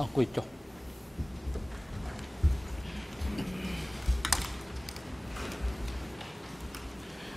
អង្គុយចុះ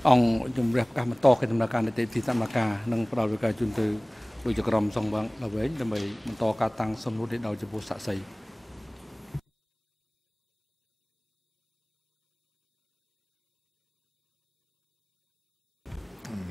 អង្គជំរះប្រកាសបន្តកិច្ចដំណើរការនីតិវិធីសមការនិងផ្ដល់វិការជូនទៅលោកចក្រមសង្វាងដល់វិញដើម្បីបន្តការតាំងសំណួរនេះដោយចំពោះសាក់សី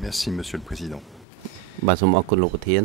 Merci, Monsieur le Président. បាទសូមអរគុណលោកប្រធាន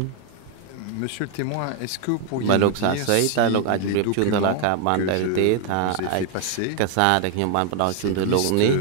បាទលោក nous សា dire សី si តើលោកអាចជម្រាប les ជូនតុលាការ documents បាន que ដែរឬ je ទេថា vous ai ឯ fait passer កសារដែលខ្ញុំបានផ្ដល់ជូនទៅលោកនេះ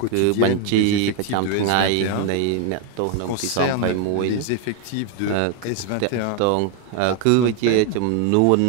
គឺ quotidiennes បញ្ជី des ប្រចាំ effectifs de ថ្ងៃ S21 នៃអ្នកទោសនៅទី concernent 21 les effectifs de អឺត S21 កតងអឺគឺវាជាចំនួន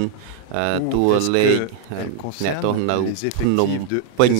អឺតួលេខអឺអ្នកទោសនៅភ្នំពេញ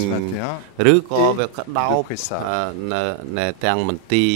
ឬក៏វាក្តោបអឺនៅនៅទាំងមន្ទីរ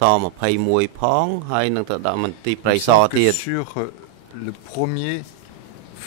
ស21ផង ហើយនឹងទៅដល់មន្ទីរព្រៃសរ Il me semble ទៀត que sur euh, le premier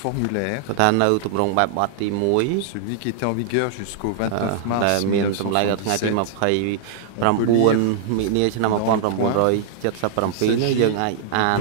formulaire, គាត់ថានៅទម្រង់បែបបទទី1 celui qui était en vigueur jusqu'au អឺ29 mars ដែលមានតម្លៃដល់ថ្ងៃទី1977 29មិនិនាឆ្នាំ1977នេះយើងអាចអាន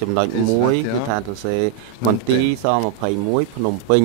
ចំណុច1គឺថាទៅសេមន្ទីរស21ភ្នំពេញ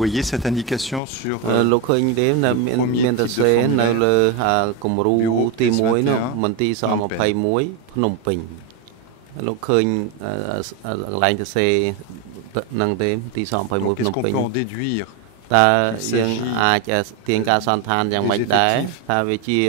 voyez cette indication sur អឺ euh, លោកឃើញទេនៅមាន premier មានទៅ type de សេ formulaire នៅលើអឺគំរូ Bureau ទី1នោះ S21 មន្ទីរស21ភ្នំពេញលោកឃើញអឺអឺកន្លែងទៅសេនឹងទេមន្ទីរស21 donc ភ្នំ Qu'est-ce qu'on ពេញ peut en déduire តើ Il យើង s'agit អាចទាញការសន្និដ្ឋានយ៉ាងម៉េច des ដែរ effectifs ថាវាជា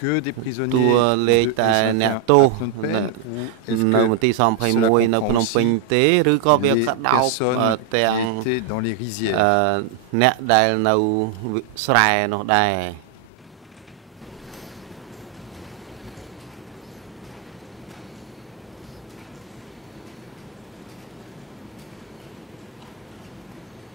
que des តួ prisonniers លេខ de តែ S21 អ្នក à ទោស Phnom នៅ Penh, ou est-ce នៅ que មន្ទីរស cela 21នៅ comprend ភ្នំពេញ aussi ទេឬក៏វា les ក្តោបអឺ personnes ទាំង qui étaient dans les rizières អឺអ្នកដែលនៅស្រែនោះដែរ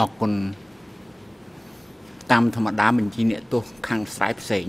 អរគុណតាមធម្មតាបញ្ជីអ្នកទោសខាងខ្សែផ្សេង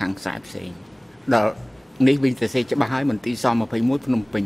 ខាងខ្សែផ្សេងដល់នេះវិញទៅសេច្បាស់ហើយមន្ទីរស21ភ្នំពេញ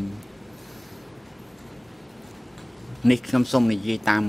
នេះខ្ញុំសូមនិយាយតាម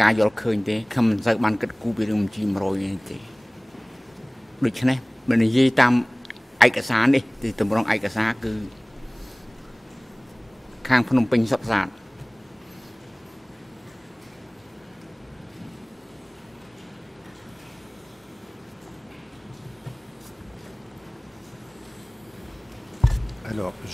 ការយល់ឃើញទេខ្ញុំមិនសូវបានគិតគូរពីរឿងបញ្ជី100នេះទេដូច្នេះបើនិយាយតាមឯកសារនេះទីតម្រងឯកសារគឺខាងភ្នំពេញសុទ្ធសាធ Alors, je précise que sur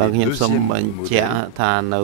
បើ les ខ្ញុំសូម deuxièmes បញ្ជាក់ modèles, ថានៅ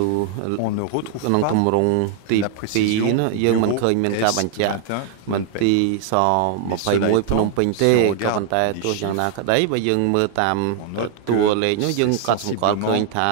on ne retrouve ក្នុង pas ទម្រង់ទី la précision 2នោះយើងមិនឃើញមានការបញ្ជាក់ S21 មន្ទីរស21ភ្នំពេញទេក៏ប៉ុន្តែទោះយ៉ាងណាក្តីបើយើងមើលតាមតួលេខនោះយើងក៏សម្គាល់ឃើញថា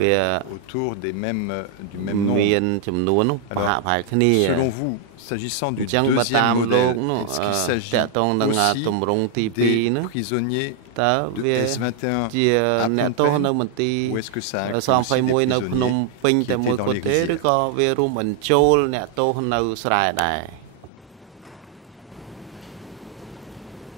វា autour des mêmes, euh, du même មា nombre. នចំនួននោះប្រហាក់ប្រហែលគ្នា Selon vous, s'agissant អ du ញ្ចឹងបើតា deuxième មលោក modèle, នោះ est-ce អឺ qu'il ត s'agit កតងនឹងអា aussi ទម្រង់ទី des 2នោះ prisonniers តើ de វា S21 ជា à អ្នក Phnom ទោស Penh នៅមន្ទីរ ou est-ce que ça ស inclut aussi des 21នៅភ្នំ prisonniers ពេញ qui តែមួយ étaient គ dans ត់ les ទេឬ rizières ក៏វារួមបញ្ចូលអ្នកទោសនៅស្រែដែរ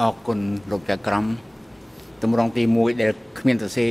អរគុណលោកចៅក្រមតម្រងទី1ដែលគ្មានសរសេរ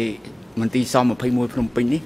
មន្ទីរស21ភ្នំពេញនេះ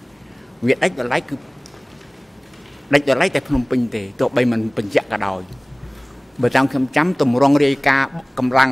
វាដាច់ដល់ឡៃគឺដាច់ដល់ឡៃតែភ្នំពេញទេទោះបីមិនបញ្ជាក់ក៏ដោយបើតាមខ្ញុំចាំតម្រងរាយការណ៍កម្លាំង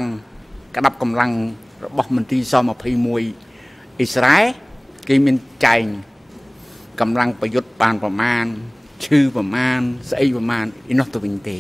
ក្តាប់កម្លាំងរបស់មន្ទីរស21អ៊ីស្រាអែលគេមានចែងកម្លាំងប្រយុទ្ធបានប្រមាណឈឺប្រមាណស្អីប្រមាណឯនោះទៅវិញទេ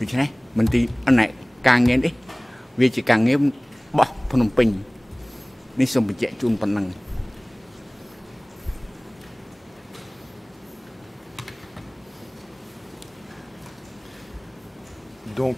ដូច្នេះមន្ទីរអណែការងារនេះ វាជាការងារបោះភ្នំពេញនេះសូមបញ្ជាក់ជូនប៉ុណ្ណឹង Donc,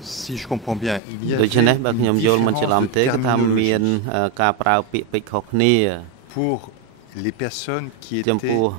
si je comprends bien, il y a ដូច្នេះបើខ្ញុំយល់មិនច្រឡំទេគឺថាមានអឺការប្រើពាក្យពេចន៍ខុសគ្នា pour les personnes qui étaient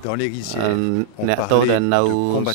dans les rizières ont អ្នកទោសដែលនៅ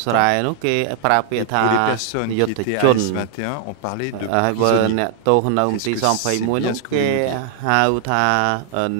ស្រែនោះគេប្រើពាក្យថាយុទ្ធជន on parlait de ហើយបើអ្នកទោសនៅមន្ទីរស21នោះគេហៅថា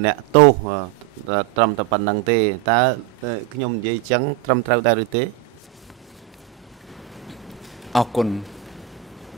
អ្នកទោសត្រឹមតែប៉ុណ្្នឹងទេតើខ្ញុំនិយាយអញ្ចឹងត្រឹមត្រូវដែរឬទេអរគុណ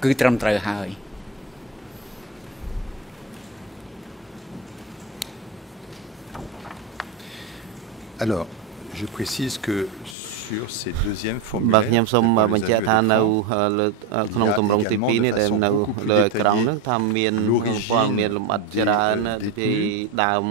គឺត្រឹមត្រូវហើយ Alors, je précise que sur ces deuxième formulaire បាទខ្ញុំសូមបញ្ជាក់ថានៅលើក្នុងទម្រង់ទី2នេះដែលនៅលើអេក្រង់ហ្នឹងថាមានព័ត៌មានលម្អិតច្រើនពីដើម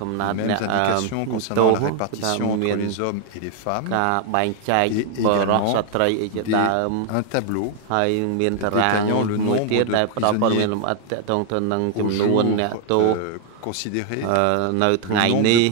កំណត់អ្នកទោសថាមានការបែងចែកបរិសុទ្ធស្ត្រីអីជាដើមហើយមានតារាងមួយទៀតដែលផ្ដល់ព័ត៌មានលម្អិតតកតងទៅនឹងចំនួនអ្នកទោស នៅថ្ងៃនេះ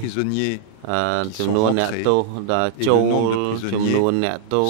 ចំនួនអ្នកទោសដែលចូលចំនួនអ្នកទោស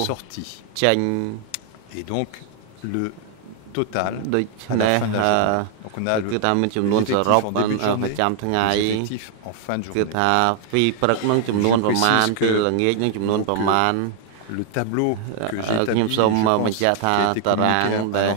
ចេញ et donc le total ដូច្នេះគឺថាមានចំនួនសរុបប្រចាំថ្ងៃគឺថាពីព្រឹកនឹងចំនួនប្រមាណពីល្ងាចនឹងចំនួនប្រមាណ le tableau que j'ai établi ខ្ញុំសូមបញ្ជាក់ថាតារាងដែល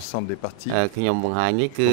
ខ្ញុំបង្ហាញនេះគឺ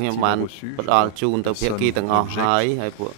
ខ្ញុំបានផ្ដល់ជូនទៅភាគីទាំងអស់ហើយហើយពួក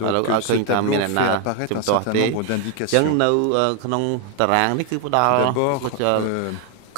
ឥឡូវឲ្យឃើញថាមានអ្នកណាជំទាស់ទេអញ្ចឹងនៅក្នុងតារាងនេះគឺផ្ដល់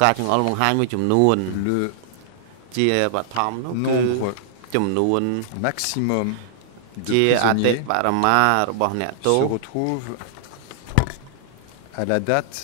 ការចង្អុលបង្ហាញមួយចំនួនជាបឋមនោះគឺចំនួន maximum ជាអតិបរមារបស់អ្នកទោស se retrouve à la date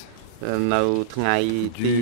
នៅថ្ងៃទី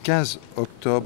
15អុកទ័ប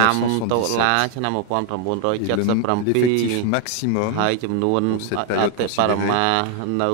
15ដុល្លារឆ្នាំ1977 maximum ហើយចំនួនអតិបរមានៅ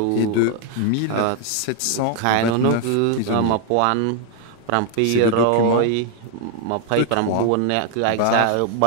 1729ខែនោះគឺ1729អ្នកគឺឯកសារ3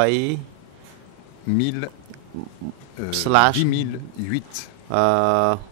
1000 slash 10008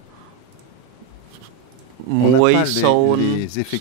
1.008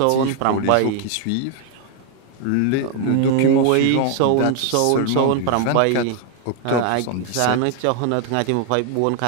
les, le document suivant date seulement du 24 octobre 77.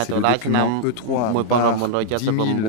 C'est le document E3 barre 1079,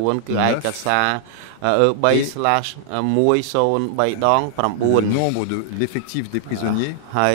le nombre de l'effectif des prisonniers a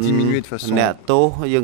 diminué de façon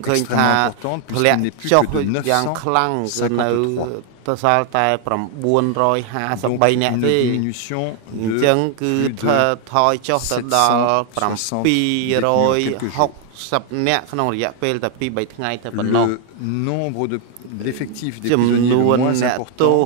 extrêmement importante puisqu'il n'est plus que de 953. ទៅសល់តែ953នាក់ទេអញ្ចឹងគឺថយចុះទៅដល់760 10នាក់ក្នុងរយៈពេលតែ2 3ថ្ងៃតែប៉ុណ្ណោះ nombre de l'effectif des ចំនួនអ្នកទោស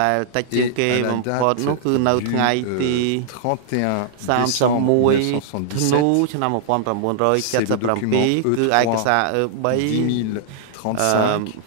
ដែលតិចជាងគេបំផុតនោះគឺនៅថ្ងៃទី31ធ្នូឆ្នាំ1977គឺឯកសារអឺ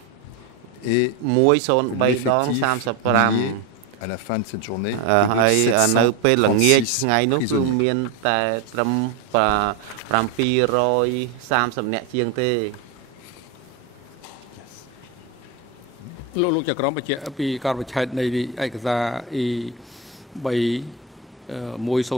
3 et 103ដង35 à la fin de cette journée ហើយនៅពេលល្ងាចថ្ងៃនោះគឺមានតែត្រឹម730នាក់ជាងទេលោកលោកចក្រមបញ្ជាក់ពីការវិឆេទនៃឯកសារ E 3 108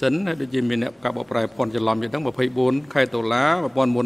សិនដូចជាមានអ្នកការបកប្រែភ័ណ្ឌច្រឡំយ៉ាងហ្នឹង24ខែតុលា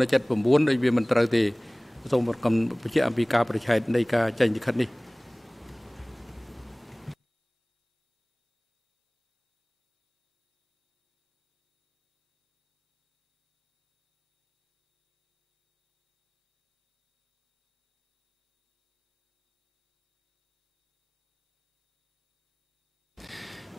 1979ដូចវាមិនត្រូវទេ សូមបញ្ជាក់អំពីការប្រឆេទនៃការចេញលិខិតនេះ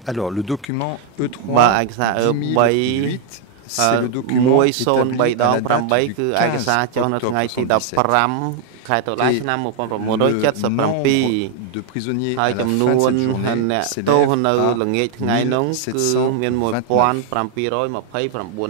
Alors, le document E3 បាទឯកសារ E3 103ដង8គឺឯកសារចុះនៅថ្ងៃទី15ខែតុលាឆ្នាំ1977ហើយចំនួនអ្នកទោសនៅល្ងាចថ្ងៃនោះគឺមាន1729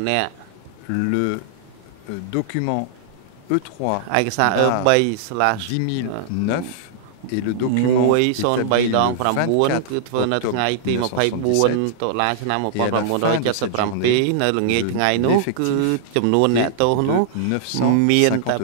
នាក់ le document E3 ឯកសារ E3/10009 et le document 103ដង9គឺធ្វើនៅថ្ងៃទី24តុលាឆ្នាំ1977នៅល្ងាចថ្ងៃនោះគឺចំនួនអ្នកទោសនោះមានតែ953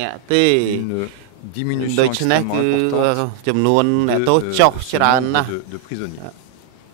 អ្នកទេដូច្នេះគឺចំនួនអ្នកទោសចុះច្រើនណាស់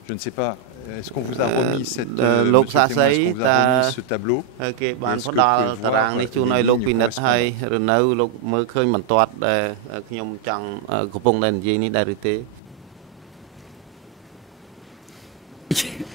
Je ne sais pas, est-ce qu'on vous a remis cette, លោកសាស័យតា ce tableau គេបានផ្ដល់តារាងនេះជូនឲ្យលោកពិនិត្យហើយឬនៅលោកមើលឃើញបន្ទាត់ដែលខ្ញុំចង់កំពុងតែនិយាយនេះដែរឬទេ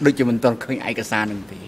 ដូចជាមិនទាន់ឃើញឯកសារនឹងទេ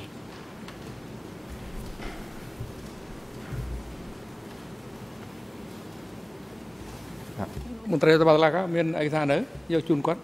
មន្ត្រីតបតឡាកាមានឯកសារនៅយកជូនគាត់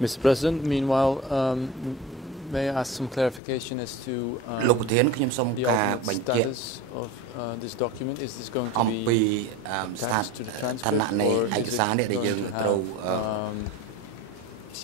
Mr. President, meanwhile, um, may I ask some clarification as to លោកប្រធានខ្ញុំសូមការបញ្ជាក់ of uh, this document is this going to អំពី be ស្ថានឋានៈនៃឯកសារនេះដែលយើងត្រូវ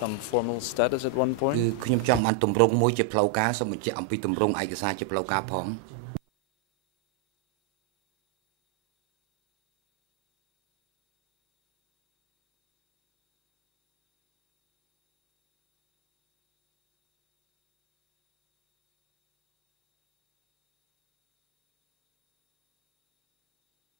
some formal status at one point គឺខ្ញុំចង់បានទម្រង់មួយជាផ្លូវការសូមបញ្ជាក់អំពីទម្រង់ឯកសារជាផ្លូវការផង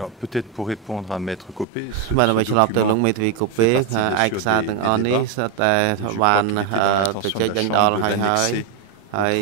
Alors peut-être pour répondre à Maître Copé បាទដើម្បីឆ្លប់ទៅលោកមេធាវីកូពេឯកសារទាំងអស់នេះសុទ្ធតែបានទៅចែកដេញដល់ហើយហើយហើយ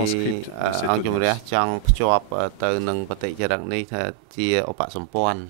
អង្គជំរះចង់ភ្ជាប់ទៅនឹងបតិចរិកនេះថាជាឧបសម្ព័ន្ធ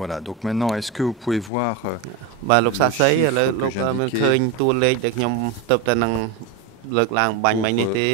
Voilà, donc maintenant, est-ce que vous pouvez voir បាទលោកសាសីឥឡូវ លោកមានឃើញតួលេខដែលខ្ញុំទៅតែនឹងលើកឡើងបាញ់មិញនេះទេ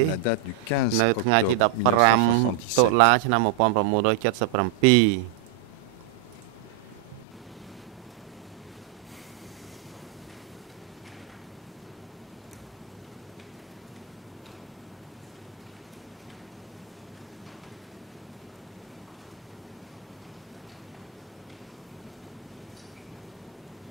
នៅថ្ងៃទី15តុលាឆ្នាំ1977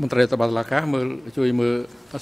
មន្ត្រីតបតឡាកាមើលជួយមើល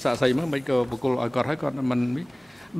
សាកសីមើលមិនក៏បកគលឲ្យគាត់ហើយគាត់មិន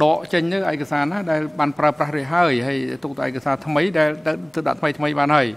ដកចេញនៅឯកសារណាដែលបានប្រើប្រាស់រួចហើយហើយទុកតែឯកសារថ្មីដែលទៅដាក់ថ្មីថ្មីបានហើយ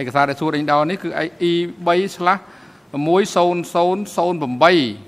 ឯកសារដែលសួរដេញដោនេះគឺ E3/1008《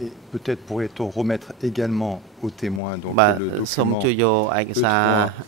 Et peut-être pourrait-on remettre également aux témoins donc បាទ le សូម document ជួយយកឯកសារ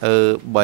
អឺ3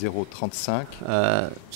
035អឺ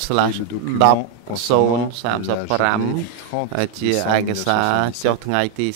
slash 1035ជាឯកសារចុះថ្ងៃទី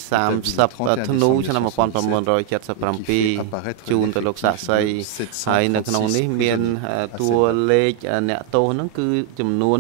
30ធ្នូឆ្នាំ1977ជូនទៅលោកសាក់សីហើយនៅក្នុងនេះមានតួលេខអ្នកទោសហ្នឹងគឺចំនួន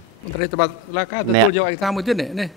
736 មន្ត្រីតបឡាកាទទួលយកឯកសារមួយទៀតនេះ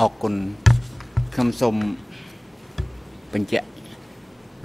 អរគុណខ្ញុំសូមបញ្ជាក់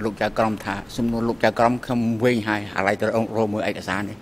លោកចៅក្រមថាសំណួរលោកចៅក្រមខ្ញុំវិញហើយឥឡូវទៅរកមើលឯកសារនេះ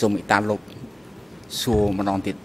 សូមមេត្តាលោកសួរម្ដងទៀត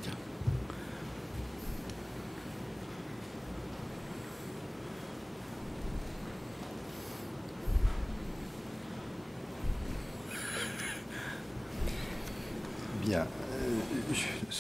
Bien. ce que je vous disais c'est que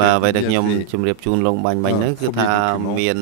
បាទអ្វីដែលខ្ញុំជម្រាបជូនលោកបាញ់មិញហ្នឹងគឺថាមាន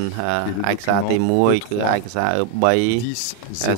ឯកសារទី1គឺឯកសារ3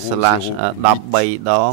slash 13 ដង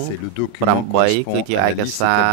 8គឺជាឯកសារ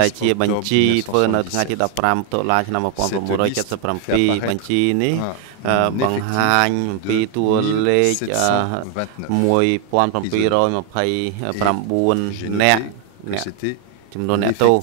ដែលជាបញ្ជីធ្វើនៅថ្ងៃទី15តុលាឆ្នាំ1977បញ្ជីនេះបង្ហាញអំពីតួលេខ1729នាក់អ្នក ចំនួនអ្នកទោស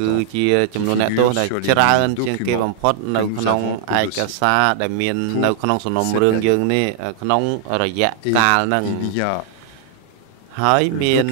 គឺជាចំនួនអ្នកទោសដែលច្រើនជាងគេបំផុតនៅក្នុងឯកសារដែលមាននៅក្នុងសំណុំរឿងយើងនេះក្នុងរយៈកាលហ្នឹងហើយមាន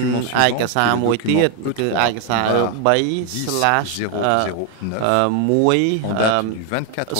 ឯកសារមួយទៀតគឺឯកសារ3/1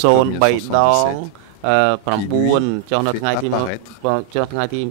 03ដង 9ចុះនៅថ្ងៃទីចុះថ្ងៃទី24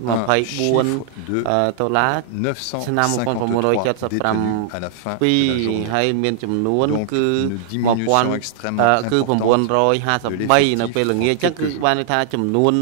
ដុល្លារឆ្នាំ1977ហើយមានចំនួន គឺ1000គឺ953នៅពេលល្ងាចអញ្ចឹងគឺបានន័យថាចំនួន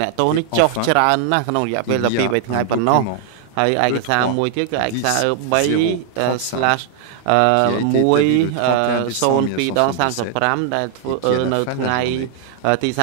អ្នកទោសនេះចុះច្រើនណាស់ក្នុងរយៈពេលតែ2 3ថ្ងៃប៉ុណ្ណោះ ហើយឯកសារមួយទៀតគឺឯកសារ 3/102ដង35 ដែលធ្វើនៅថ្ងៃទី31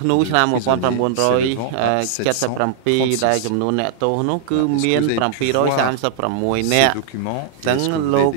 ធ្នូឆ្នាំ1977ដែលចំនួនអ្នកទោសនោះគឺមាន736នាក់ទាំងលោក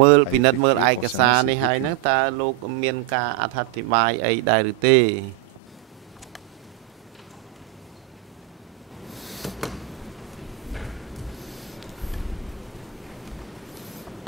មើលពិនិត្យមើលឯកសារនេះហើយហ្នឹងតើលោកមានការអត្ថាធិប្បាយអីដែរឬទេ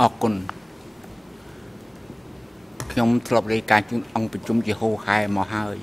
អរគុណខ្ញុំធ្លាប់រាយការណ៍ជូនអង្គប្រជុំជាហូហែមកហើយ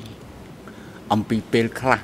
អំពីពេលខ្លះ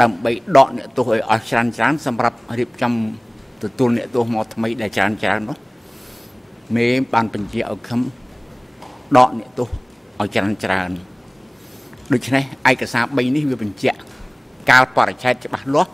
ដើម្បីដកអ្នកទោសឲ្យអស់ច្រើនច្រើនសម្រាប់រៀបចំទទួលអ្នកទោសមកថ្មីដែលច្រើនច្រើននោះមេបានបញ្ជាឲ្យខ្ញុំដកអ្នកទោសឲ្យច្រើនច្រើនដូច្នេះឯកសារ3នេះវាបញ្ជាក់កាលបរិច្ឆេទច្បាស់លាស់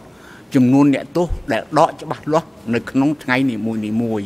ចំនួនអ្នកទោសដែលដកច្បាស់លាស់នៅក្នុងថ្ងៃនីមួយនីមួយ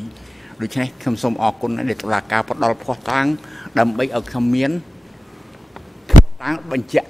ដូច្នេះខ្ញុំសូមអរគុណដែលតុលាការផ្ដល់ភ័ស្តុតាង ដើម្បីឲ្យខ្ញុំមានតាំងបញ្ជាក់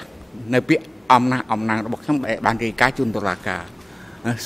នៅពាក្យអំណះអំណាងរបស់ខ្ញុំដែលបានរាយការណ៍ជូនតុលាការ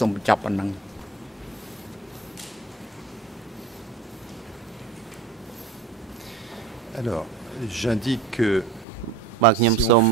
សូមបញ្ចប់ប៉ុណ្ណឹង Alors, j'indique que បាទខ្ញុំសូម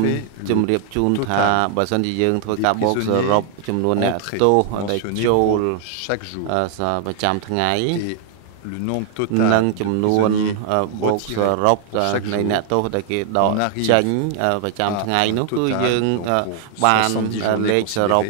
ជម្រាបជូនថាបើសិនជាយើងធ្វើការបូកសរុបចំនួនអ្នកទោសដែលចូលប្រចាំថ្ងៃ និងចំនួនបូកសរុបនៃអ្នកទោសដែលគេដកចេញប្រចាំថ្ងៃនោះគឺយើងបានលេខសរុប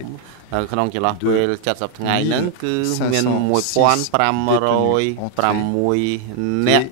ក្នុងចន្លោះពេល70ថ្ងៃហ្នឹងគឺមាន1506អ្នក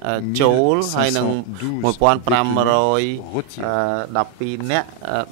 ចូលហើយនឹង1512អ្នក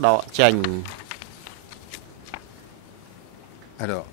ដកចេញ Alors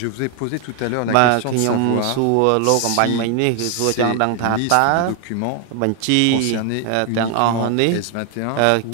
Je vous ai posé tout à l'heure la បាទ question ខ្ញុំ de savoir សួរលោកកំបាញ់មិញនេះគឺសួរចង់ដឹងថាតើបញ្ជីទាំងអស់នេះ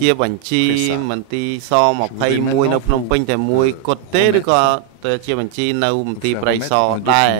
ជាបញ្ជីមន្ទីរស21នៅភ្នំពេញតែមួយគត់ទេឬក៏ទៅជាបញ្ជីនៅមន្ទីរព្រៃសរដែរត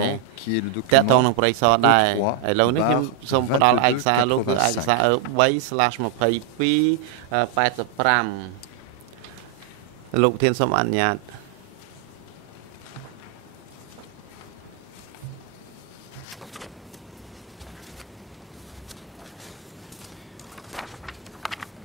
កតងនឹងព្រៃសរដែរឥឡូវនេះខ្ញុំសូមផ្ដល់ឯកសារលោកគឺឯកសារ3/2285លោកប្រធានសូមអនុញ្ញាត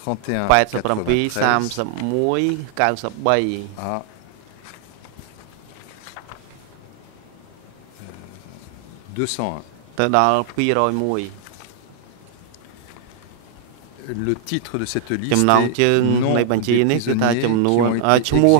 31 87 31 93 à 201. ទៅដល់201 le titre de cette liste ចំណងជើង est នៃបញ្ជីនេះគឺថាចំនួនឈ្មោះ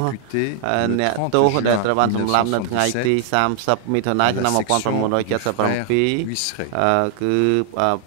អ្នកទោសដែលត្រូវបានសម្លាប់នៅថ្ងៃទី30មិថុនាឆ្នាំ1977គឺ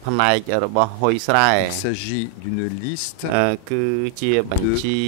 ផ្នែករបស់ហ៊ុយស្រែ Il s'agit d'une liste គឺជាបញ្ជី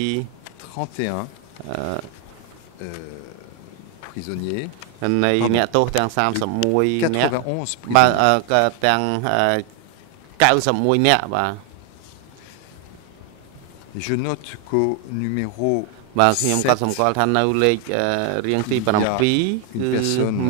31 prisonniers នៃអ្នកទោសទាំង31នាក់បាទទាំង91នាក់បាទ Je note qu'au numéro បាទខ្ញុំក៏សម្គាល់ថានៅលេខរៀងទី7គឺ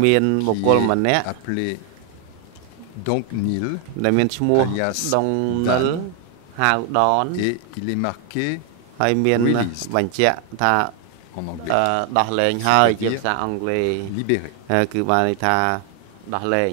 មានបុគ្គលម្នាក់ appelé donc Nil ដែលមានឈ្មោះដងនិលហៅដន et il est marqué ហើយមានបញ្ជាក់ថា en anglais ដោះលែងហើយជាភាសាអង់គ្លេស libéré គឺបានន័យថាដោះលែង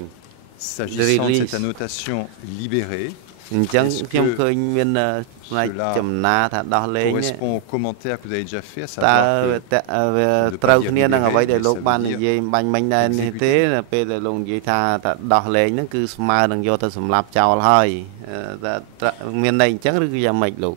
S'agissant de cette annotation libérée អញ្ចឹងខ្ញុំឃើញមានផ្នែកចំណាថាដោះលែង correspond au commentaire que vous avez déjà fait à តើ savoir ត្រូវគ្នានឹងអ្វីដែលលោកបាននិយាយបាញ់មិញដែរនេះទេពេលដែលលោកនិយាយថាថាដោះលែងហ្នឹងគឺស្មើនឹងយកទៅសម្លាប់ចោលហើយតើមានន័យអញ្ចឹងឬគឺយ៉ាងម៉េចលោក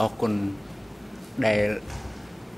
អរគុណដែល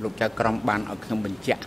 លោកចៅក្រមបានឲ្យខ្ញុំបញ្ជាក់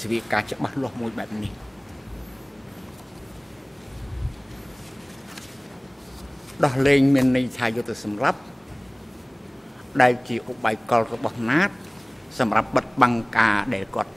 ស្វេការច្បាស់លាស់មួយបែបនេះ ដោះលែងមានន័យថាយកទៅសម្រាប់ដែលជាឧបាយកលរបស់ណាតសម្រាប់បិទបាំងការដែលគាត់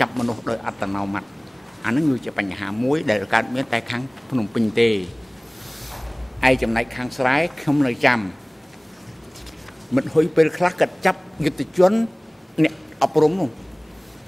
ចាប់មនុស្សដោយអត្តនោម័តអានឹងគឺជាបញ្ហាមួយដែលកើតមានតែខាងភ្នំពេញទេឯចំណែកខាងស្រែខ្ញុំនៅចាំមិត្តហ៊ុយពេលខ្លះគាត់ចាប់យុទ្ធជនអ្នកអប់រំនោះ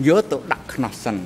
យកទៅដាក់ខ្នោះសិន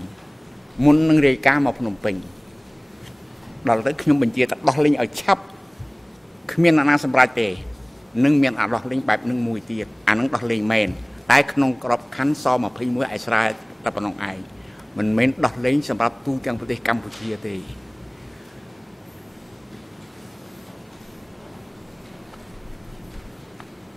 មុននឹងរាយការណ៍មកភ្នំពេញដល់ទៅខ្ញុំបញ្ជាទៅដោះលែងឲ្យឆាប់ គ្មានអ្នកណាសម្រេចទេនឹងមានអាដោះលែងបែបនឹងមួយទៀតអានឹងដោះលែងមែនតែក្នុងក្របខ័ណ្ឌស21ឯស្រែតែប៉ុណ្ណឹងឯងមិនមែនដោះលែងសម្រាប់ទូទាំងប្រទេសកម្ពុជាទេ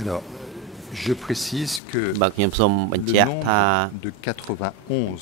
Alors, Je précise que បាទខ្ញុំសូមបញ្ជាក់ថា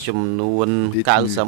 ចំនួន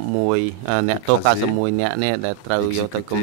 91អ្នកទោស91អ្នកនេះដែលត្រូវយកទៅគុំ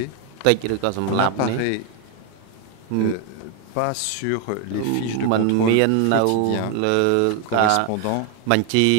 តិចឬក៏សម្លាប់នេះ pas sur les fiches de contrôle មាននៅលើការបញ្ជី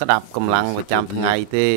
ក្តាប់កម្លាំងប្រចាំថ្ងៃទេ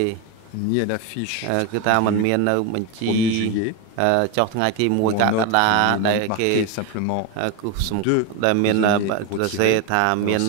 ni à la fiche គឺថាมันមាននៅបញ្ជី1 ចុះថ្ងៃទី1កក្កដាដែលគេគឺដែលមានសរសេរថាមាន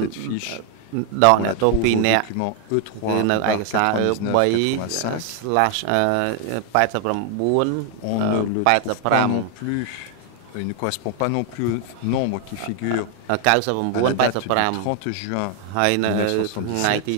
ដកអ្នកទោស2នាក់គឺនៅឯកសារ E3/89 85 il ne correspond pas non plus au nombre qui figure 99 85 30 juin ហើយនៅថ្ងៃទី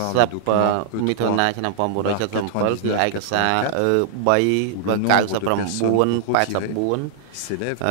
30មិថុនាឆ្នាំ1977គឺឯកសារ E3 89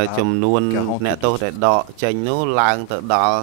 84ចំនួនអ្នកទោសដែលដកចេញនោះឡើងទៅដល់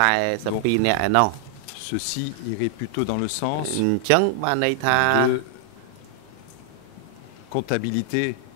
42នាក់ឯណោះ Ceci irait plutôt dans le sens អញ្ចឹងបានន័យថា de comptabilité បើ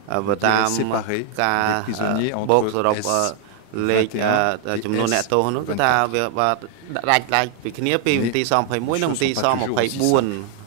តាមការបូកសរុបលេខចំនួនអ្នកទោសនោះគឺថាវាបាទដាច់ដាច់ពីគ្នាពីមន្ទីរស21និងមន្ទីរស24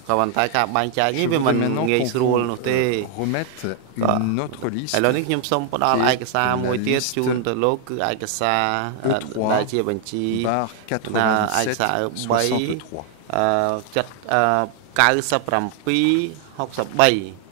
ក៏ប៉ុន្តែការបែងចែកនេះវាមិនងាយស្រួលនោះទេឥឡូវនេះខ្ញុំសូមផ្ដល់ឯកសារមួយទៀតជូនទៅលោកគឺឯកសារដែលជាបញ្ជីណាឯកសារ3អឺចិត្ត97 63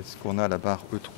Est-ce qu'on a la barre E3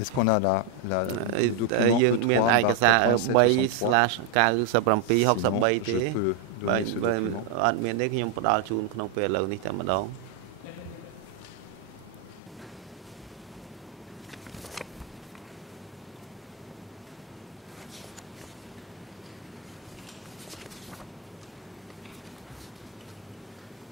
Est-ce qu'on a la, la le document យើងមានឯកសារ E3/97 63 ទេបើអត់មានទេខ្ញុំផ្ដល់ជូនក្នុងពេលឥឡូវនេះតែម្ដង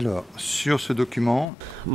Alors, sur ce document,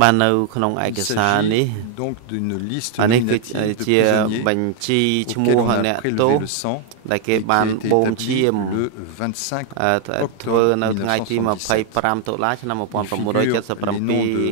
បាននៅក្នុងឯកសារនេះ donc d'une liste អានេះគឺ nominative de ជា prisonniers បញ្ជីឈ្មោះ auxquels on អ្នក a ទោ prélevé ស le sang ដែលគេ et qui បាន a été បូម établi ឈាម le 25អឺធ្វើ octobre នៅថ្ងៃទី1977 25តុលាឆ្នាំ Il figure les noms 1977 de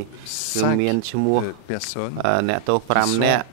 គឺមានឈ្មោះ cinq euh, personnes អឺអ្នកទោស qui 5នាក់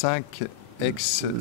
sont cinq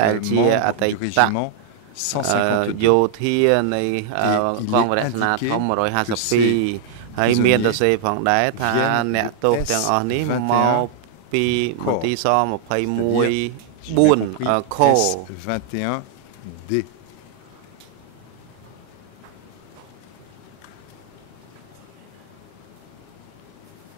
ដែលជា ex-membres អតី du ត régiment អឺ 152. យោធានៃអឺ Et il កងវរៈសេនាធំ est indiqué que ces 152 ហើយមានទៅសេផងដែរថា viennent អ្នក de ទោសទាំងអស់នេះ S21 មកពីមន្ទីរស21 4ខ S21D.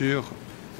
Sur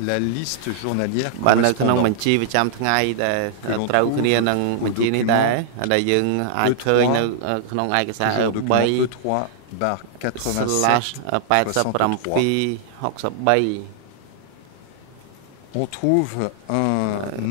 la liste journalière បាទនៅក្នុង correspondante បញ្ជីប្រចាំថ្ងៃដែលគឺលោកត្រូវគ្នានឹងបញ្ជីនេះដែរដែលយើងអាចឃើញនៅក្នុងឯកសារ toujours document 3 E3 bar slash 87 82 63 On trouve un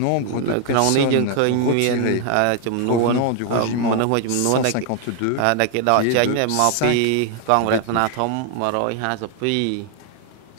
nombre នៅ de ក្នុងនេះយើង personnes ឃើញមាន retirées អឺចំនួន provenant du អឺ régiment មនុស្សមួយចំនួនដែលគេ152អឺដែលគេដក qui est ចេញ de ដែល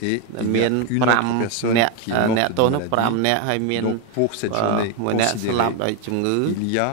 មកពី cinq កងវរៈសេនាធំ152 et ដែល il y មា a ន une autre 5 personne អ្នក qui អឺ est អ្នក morte ទោស de នោះ maladie. 5អ្នកហើយមាន Donc pour cette អឺ journée មួយអ្នកស្លាប់ considérée, ដោយជំងឺ il y a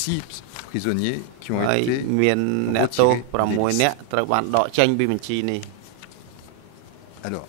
six prisonniers qui ont ហើយ été មានអ្នកទោស retirés des 6អ្នកត្រូវបានដកចេញពីបញ្ជីនេះ Alors,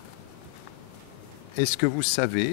est-ce que vous savez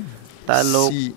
Ta lô- si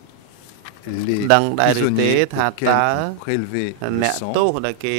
les Đang đại rửa prisonniers tế thà auxquels ta on prélevait le អ្នក sang ទោសដែលគេ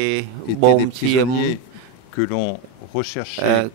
បូ étaient ម des ឈាម prisonniers que l'on អឺ recherchait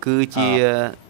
គឺជា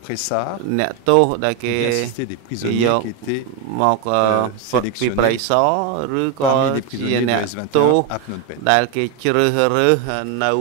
Pressard អ្នកទោសដែលគេ Il assistait des prisonniers យក qui étaient មកអឺអឺពីប្រៃសរឬក៏ parmi les ជា prisonniers អ្នក de ទោស S21 à Phnom Penh. ដែលគេជ្រើសរើសនៅ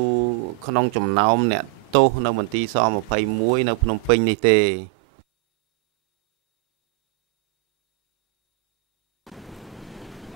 ក្នុងចំណោមអ្នកទោសនៅមន្ទីរស21នៅភ្នំពេញនេះទេ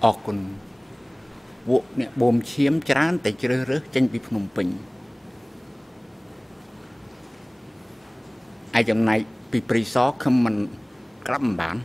អរគុណពួកអ្នកបូមឈាមច្រើនតែជ្រើសរើសចេញពីភ្នំពេញ ឯចំណែកពីព្រីសខ្ញុំមិនក្រាប់មិនបាន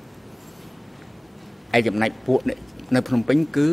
ឯចំណែកពួកអ្នកនៅភ្នំពេញគឺ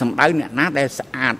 សំដៅអ្នកណាដែលស្អាត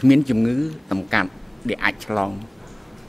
គ្មានជំងឺតម្កាត់ដែលអាចឆ្លង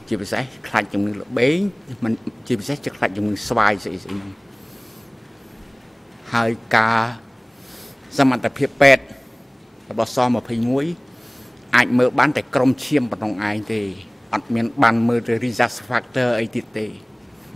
ជាពិសេសខ្លាចជំងឺល្បែងមិនជាពិសេសជាខ្លាចជំងឺស្វាយស្អីស្អីហ្នឹងហើយការសមត្ថភាពពេទ្យរបស់ស21អាចមើលបានតែក្រុមឈាមប៉ុណ្ណឹងឯងទេ អត់មានបានមើលទៅ research factor អីទៀតទេ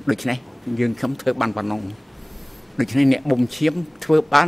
ដូច្នេះយើងខ្ញុំធ្វើបានប៉ុណ្ណឹងដូច្នេះអ្នកបំឈាមធ្វើបាន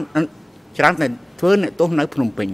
ច្រើនតែធ្វើអ្នកទោសនៅភ្នំពេញ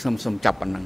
ខ្ញុំសូមចាប់ប៉ុណ្ណឹង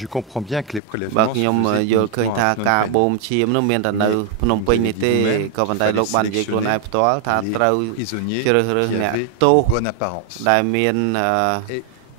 បាទ prélèvements ខ្ញុំ se faisaient យល់ឃើញ uniquement ថា à Phnom ការ Penh. បូមឈាមនោះមានតែនៅភ្នំពេញនេះទេក៏ប៉ុន្តែលោកបាននិយាយខ្លួនឯងផ្ទាល់ថា Les ត្រូវ prisonniers ជ្រើសរើស qui អ្នក avaient ទោស bonne apparence. ដែលមានអឺ Et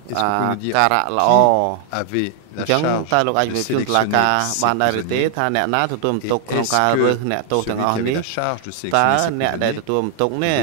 est-ce que vous pouvez nous dire ការៈល្អ qui avait អ la ញ្ចឹង charge តើលោកអាច de វិភាគតុលាការ sélectionner បាន ces ដែរឬទេ prisonniers ថាអ្នកណាទទួលបន្ទុក Et ក្នុង est-ce ការរើស que អ្នកទោស celui ទាំង qui អស់ avait នេះ la charge de តើ sélectionner ces អ្នកដែល prisonniers ទទួលបន្ទុកនេះ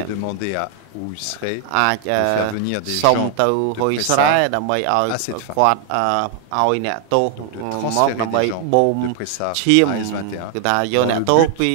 devait demander à où il serait អាចអឺ de faire venir des សុំ gens ទៅ de ហុយ Pressa ស្រែដើម្បីឲ្យ à cette fin. គាត់អឺឲ្យអ្នកទោស Donc de មក transférer ដើម្បី des gens បូម de Pressa ឈាម à S21 គឺថាយក dans អ្នក le ទោស but ពី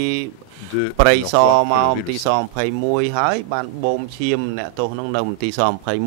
de ប្រៃ leur ស voir មកម prélever ន្ទីរ le ស21ហើយ បានបូមឈាមអ្នកទោសនោះនៅមន្ទីរស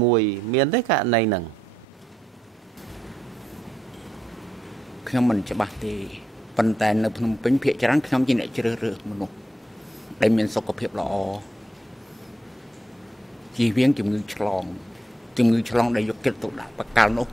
21មានទេករណីហ្នឹងខ្ញុំមិនច្បាស់ទេប៉ុន្តែនៅភ្នំពេញភាគច្រើនខ្ញុំជាអ្នកជ្រើសរើសមនុស្សដែលមានសុខភាពល្អ ជៀសវាងជំងឺឆ្លងជំងឺឆ្លងដែលយកចិត្តទុកដាក់បកាលនោះ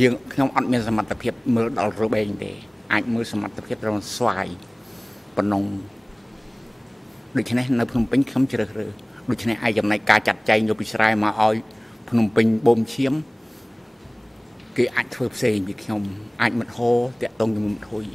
យើងខ្ញុំអត់មានសមត្ថភាពមើលដល់របេងទេអាចមើលសមត្ថភាពរបស់ស្វាយប៉ុណ្ណឹងដូច្នេះនៅភ្នំពេញខ្ញុំជ្រើសរើសដូច្នេះឯចំណែកការចាត់ចែងយកពីស្រែមកឲ្យភ្នំពេញបូមឈាមគេអាចធ្វើផ្សេងពីខ្ញុំអាចមិនហោតាក់តងជាមួយមិនហុយ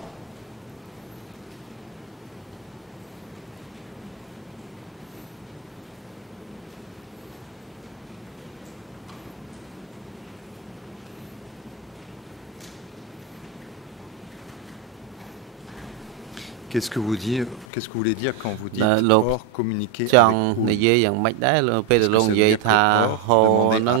Qu'est-ce que vous dire Qu'est-ce que vous voulez dire quand vous dites hors communiquer ចង់និយាយយ៉ាងម៉េចដែរពេលដែលលោកនិយាយថាហោហ្នឹង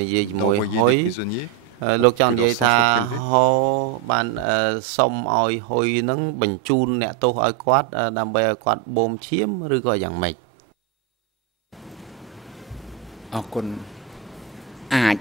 និយាយជាមួយហុយលោកចង់និយាយថាហោបានសុំឲ្យហុយហ្នឹងបញ្ជូនអ្នកទោសឲ្យគាត់ដើម្បីឲ្យគាត់បូមឈាមឬក៏យ៉ាងម៉េចអរគុណអាច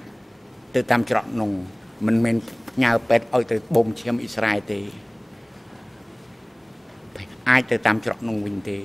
ទៅតាមច្រកនោះមិនមែនផ្ញើពេទ្យឲ្យទៅបូមឈាមអ៊ីស្រាអែលទេ អាចទៅតាមច្រកនោះវិញទេ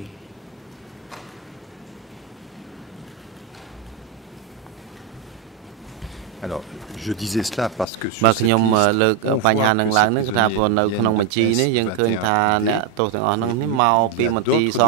Alors je disais cela parce que បើខ្ញុំលើកបញ្ហានឹងឡើងនឹងគឺថាព្រោះនៅក្នុងបញ្ជីនេះយើងឃើញថាអ្នកទោសទាំងអស់ហ្នឹងនេះមកពីមន្ទីរស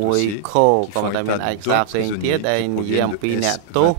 21ខក៏ប៉ុន្តែមានឯកសារផ្សេងទៀតដែលនិយាយអំពីអ្នកទោស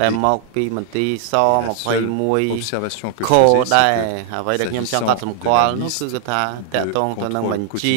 ដែលមកពីមន្ទីរស21ខដែរអ្វីដែលខ្ញុំចង់កត់សម្គាល់នោះគឺគឺថាតកតងទៅនឹងបញ្ជី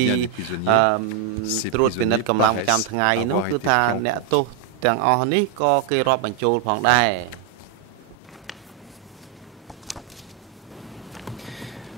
អឺត្រួតពិនិត្យកម្លាំងប្រចាំថ្ងៃនោះគឺថាអ្នកទោសទាំងអស់នេះក៏គេរាប់បញ្ចូលផងដែរ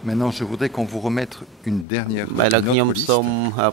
Maintenant, je voudrais qu'on vous remette une dernière បែរខ្ញុំសូម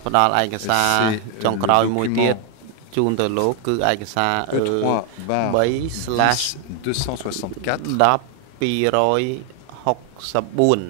ផ្ដល់ឯកសារចុងក្រោយមួយទៀត ជូនទៅលោកគឺឯកសារ3/264 10 264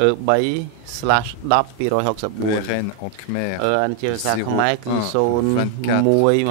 អឺ3/10 264 VRN en khmer អឺអានជាភាសាខ្មែរគឺ01 24 97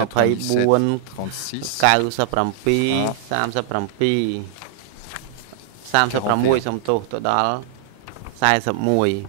37 36សំទោសទៅដល់41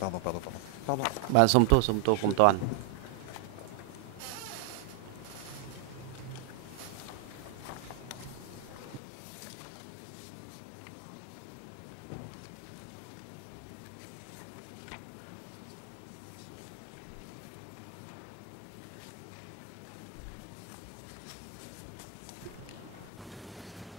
pardon pardon pardon pardon បាទសំទោសសំ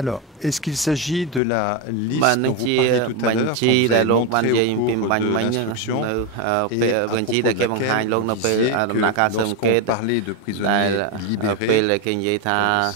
Alors, est-ce qu'il s'agit de la liste dont vous parliez tout à l'heure, quand vous avez montré au cours de l'instruction et à propos de laquelle vous disiez que lorsqu'on parlait de prisonniers libérés,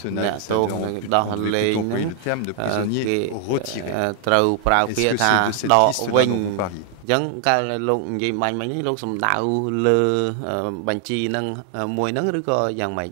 ce n'avait plutôt employé le terme de prisonniers retirés. Est-ce que c'est de cette liste-là dont vous parliez ចឹងកាលលោកនិយាយបាញ់មិញនេះលោកសំដៅលើបញ្ជីនឹងមួយហ្នឹងឬក៏យ៉ាងម៉េច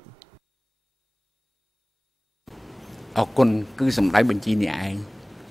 អរគុណគឺសម្ដែងបញ្ជីនេះឯង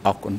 អរគុណ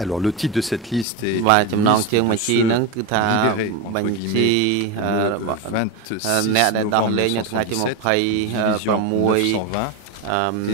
Alors le titre de cette liste est បាទចំណងជើងបញ្ជីហ្នឹងគឺថាបញ្ជីអ្នកដែលដោះលែងនៅថ្ងៃទី26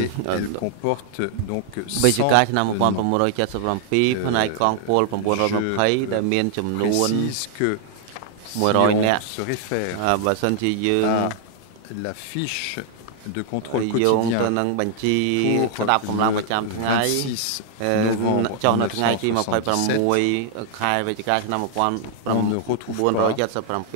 et elle comporte donc បេតិកាឆ្នាំ1977ផ្នែកកងពល920ដែលមានចំនួន100នាក់បើសិនជាយើង la fiche de contrôle quotidien ទៅនឹងបញ្ជីស្ដាប់កម្លាំងប្រចាំថ្ងៃចុះនៅថ្ងៃទី26ខែវិច្ឆិកាឆ្នាំ1977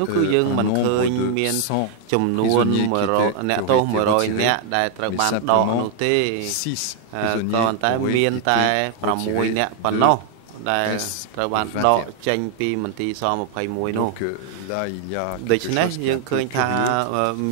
នោះគឺយើងមិនឃើញមានចំនួន100អ្នកទោស100នាក់ដែលត្រូវបានដកនោះទេក៏ប៉ុន្តែមានតែ6នាក់ប៉ុណ្ណោះ ដែលត្រូវបានដកចេញពីមន្ទីរស21នោះដូច្នេះយើងឃើញថា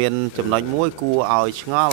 មានចំណុចមួយគួរឲ្យឆ្ងល់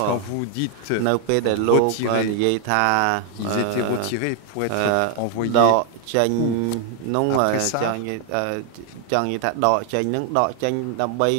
នៅពេលដែលលោកនិយាយថាដកចេញនោះចង់ចង់និយាយថាដកចេញនឹងដកចេញដើម្បី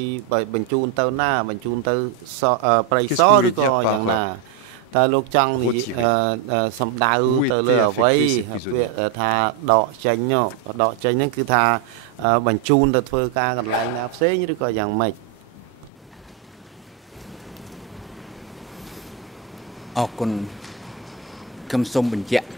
បញ្ជូនទៅណា បញ្ជូនទៅប្រៃសឬក៏យ៉ាងណា តើលោកចង់និយាយសំដៅទៅលើអ្វីពាក្យថាដកចេញដកចេញហ្នឹងគឺថាបញ្ជូនទៅធ្វើការកន្លែងណាផ្សេងឬក៏យ៉ាងម៉េចអរគុណខ្ញុំសូមបញ្ជាក់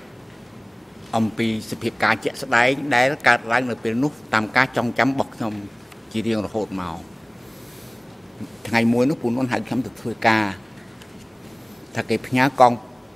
អំពីសភាពការជាក់ស្ដែងដែលកើតឡើងនៅពេលនោះតាមការចងចាំរបស់ខ្ញុំជារៀងរហូតមកថ្ងៃមួយនោះពូនុនហៅខ្ញុំទៅធ្វើការ ថាគេផ្ញើកង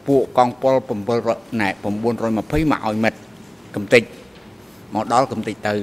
ពួកកងពល7ណែ920មកឲ្យមិត្តកំតិចមកដល់កំតិចទៅ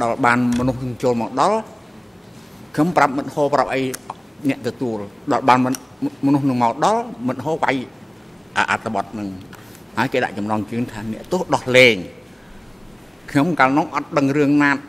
ដល់បានមនុស្សចូលមកដល់ខ្ញុំប្រាប់មិត្តហោប្រាប់អីអ្នកទទួលដល់បានមនុស្សនឹងមកដល់មិត្តហោវាយអត្ថបទនឹងហើយគេដាក់ចំណងជើងថាអ្នកទោសដោះលែងខ្ញុំកាលនោះអត់ដឹងរឿងណាត់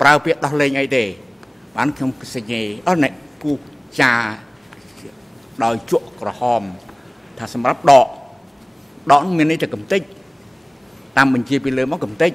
ប្រើពាក្យដោះលែងអីទេបានខ្ញុំសញ្ញេអស់អ្នកពូចា ដោយជក់ក្រហម ថាសម្រាប់ដកដកមានន័យថាកំតិចតាមបញ្ជាពីលើមកកំតិច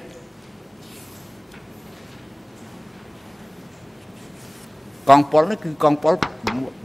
កងពលនេះគឺកងពល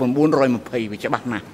920វាច្បាស់ណាស់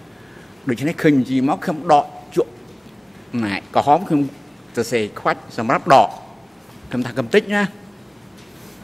ដូច្នេះឃើញបញ្ជីមកខ្ញុំដកជក់ណែក្រហមខ្ញុំទៅសេខ្វាច់សម្រាប់ដកខ្ញុំថាកំតិចណា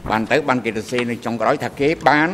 បានទៅបានគេទៅសេនៅចុងក្រោយថាគេបាន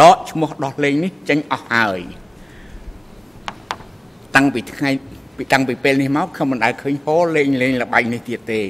ដកឈ្មោះដោះលេងនេះចេញអស់ហើយតាំងពីថ្ងៃពីតាំងពីពេលនេះមកខ្ញុំមិនដែលឃើញហោលេងលេងលបែងនេះទៀតទេ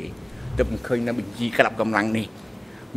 ទើបមិនឃើញនៅបញ្ជីក្តាប់កម្លាំងនេះ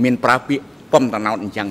មានប្រើពាក្យពំតណោតអញ្ចឹង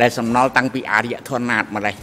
ដែលសំណល់តាំងពីអារយធនណាតម្លេះ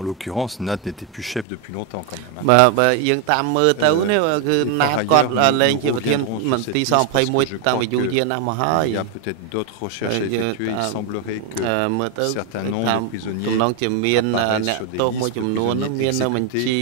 En l'occurrence, Nat n'était plus chef depuis longtemps quand même. បាទបើយើងតាមមើលទៅនេះគឺណាគាត់លែងជាប្រធានមន្ទីរ21តាំងពីយូរយារណាស់មកហើយ Il y a peut-être d'autres recherches à effectuer. Il semblerait que មើលទៅ certains nombres de prisonniers ទំនងជាមានអ្នកទោសមួយចំនួននោះមាននៅបញ្ជី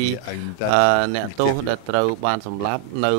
អ្នកទោសដែលត្រូវបានសម្លាប់នៅ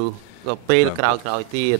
ពេលក្រោយៗទៀត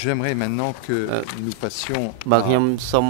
J'aimerais maintenant que nous passions បើខ្ញុំសូម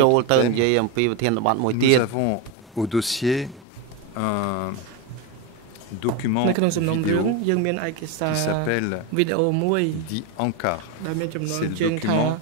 ចូលទៅនិយាយអំពីប្រធានបទមួយទៀត Nous avons au dossier un document vidéo qui s'appelle Di Ankar. C'est le document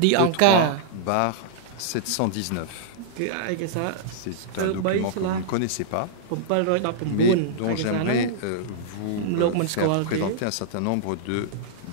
23 e bar 719. C'est un document que vous ne connaissez pas, mais dont j'aimerais euh, vous euh, présenter un certain nombre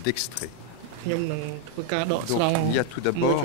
d'extraits. De, il y a tout d'abord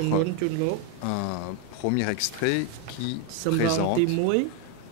un premier extrait qui présente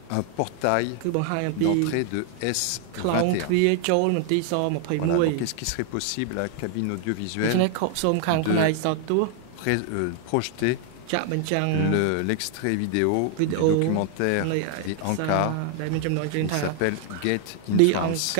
un portail d'entrée de S21. Qu'est-ce qu'il serait possible à la cabine audiovisuelle de euh, projeter l'extrait vidéo du documentaire des Ankar qui s'appelle Get in France.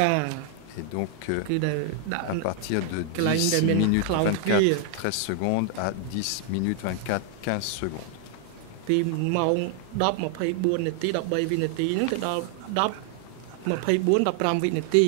Et donc, euh, à partir de 10 minutes 24, 13 secondes à 10 minutes 24, 15 secondes. ពីម៉ោង10:24នាទី13វិនាទីហ្នឹងទៅដល់10:24 15វិនាទី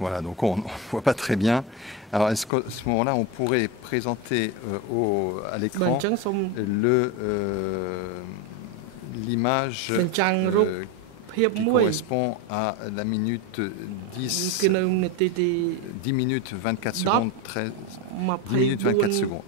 Voilà, donc on ne voit pas très bien. Alors, est-ce qu'à ce moment-là, on pourrait présenter euh, au, à បើអ l'écran ញ្ចឹងសូម le, euh, l'image បញ្ចាំងរូប euh, ភាព qui មួយ correspond à la minute 10, គឺនៅនាទីទី10 minutes 24 secondes, 13, 10 minutes 24 24 secondes.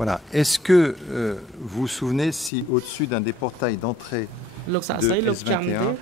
Voilà. Est-ce que euh, vous vous souvenez si au-dessus d'un des portails d'entrée de S21,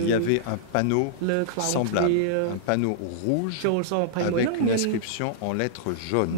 il y avait un panneau semblable, un panneau rouge avec une inscription en lettres jaunes.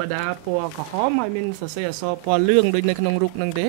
បដាពណ៌ក្រហមហើយមានសរសេរអក្សរពណ៌លឿងដូចនៅក្នុងរូបហ្នឹងទេ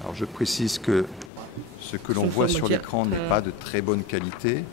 Alors je précise que ce que l'on voit sur l'écran n'est pas de très bonne qualité,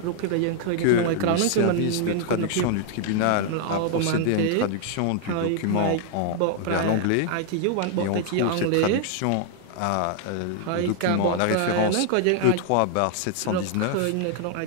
que le service de traduction du tribunal a procédé à une traduction du document en, vers l'anglais et on trouve cette traduction à euh, le document, à la référence E3 bar 719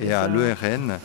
et à l'ERN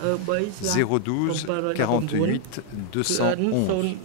012 48 211.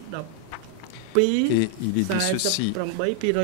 Et il est dit ceci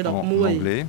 en anglais.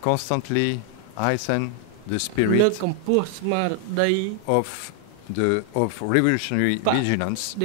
Constantly heighten the spirit of the of revolutionary vigilance.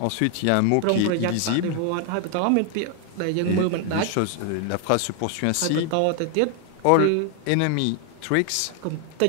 Ensuite, il y a un mot qui est illisible. Chose, euh, la phrase se poursuit ainsi. All enemy tricks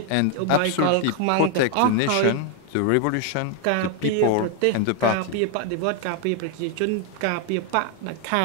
and absolutely protect the nation the revolution, the people and the party.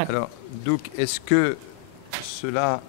Alors, Douk, est-ce que cela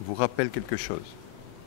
vous rappelle quelque chose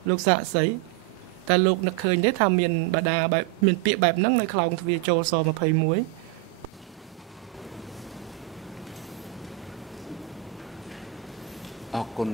លោកសាកសីតើលោកនឹកឃើញទេថាមានបដាបែបមានពាក្យបែបហ្នឹងនៅខ្លោងទ្វារចូលស21អរគុណ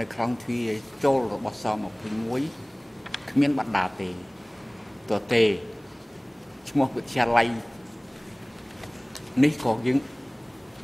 នៅខ្លោងទ្វារចូលរបស់ស21 គ្មានបណ្ដាទេទទេឈ្មោះវិទ្យាល័យនេះក៏យើង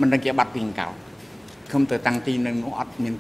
មិនដឹងជាបាត់ពីកៅខ្ញុំទៅតាំងទីនៅនោះអត់មាន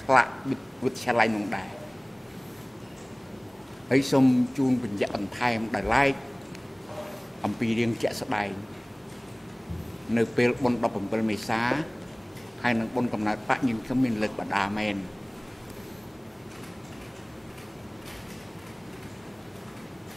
ផ្លាកវិទ្យាល័យនោះដែរហើយសូមជូនបញ្ជាក់បន្ថែមដោយឡែកអំពីរឿងជាក់ស្ដែងនៅពេលបុណ្យ17មេសាហើយនឹងបុណ្យកំណើតបញ្ញាខ្ញុំមានលើកបដាមែន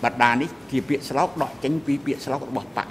បដានេះជាពាក្យស្លោកដកចេញពីពាក្យស្លោករបស់បក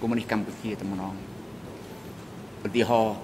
កុម្មុយនីសកម្ពុជាតែម្ដងឧទាហរណ៍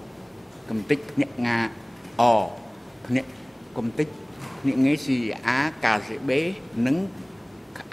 កំតិចភ្នាក់ងាអភ្នាក់កំតិចភ្នាក់ងារ CA កាល់ CB និង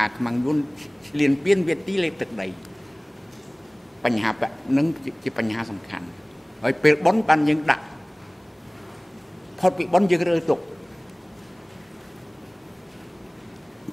អាខ្មាំងយួនឆ្លៀនពៀនវាទីលេខទឹកដីបញ្ហានឹងជាបញ្ហាសំខាន់ហើយពេលប៉ុនបានយើងដាក់ផុតពីប៉ុនយើងរើទុក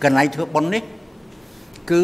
កន្លែងធ្វើបុណ្យនេះ គឺ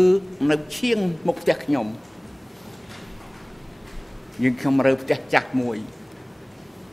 នៅឈៀងមុខផ្ទះខ្ញុំយើងខ្ញុំរើផ្ទះចាស់មួយ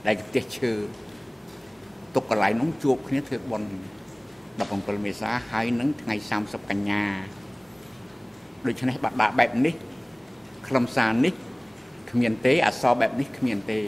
ដែលផ្ទះឈើទុកកន្លែងនោះជួបគ្នាធ្វើបុណ្យ17មេសាហើយនឹងថ្ងៃ30កញ្ញាដូច្នេះបាត់ដាក់បែបនេះខ្លឹមសារនេះគ្មានទេអសរបែបនេះគ្មានទេ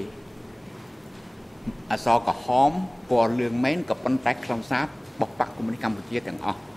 អសរក្រហមពណ៌លឿងមែនក៏ប៉ុន្តែខ្លឹមសារបោះបាក់កុម្មុយនីសកម្ពុជាទាំងអស់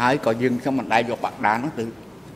ហើយក៏យើងខ្ញុំមិនដែលយកបាក់ដាននោះទៅ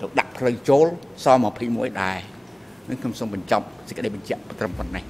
ទៅដាក់ផ្លូវចូលស21ដែរនឹងខ្ញុំសូមបញ្ចប់សេចក្តីបញ្ជាក់ត្រឹមប៉ុណ្ណេះ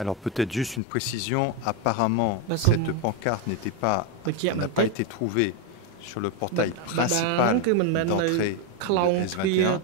Alors peut-être juste une précision, apparemment cette pancarte n'était pas n'a pas été trouvée sur le portail principal d'entrée de S21,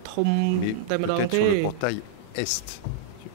mais peut-être sur le portail Est,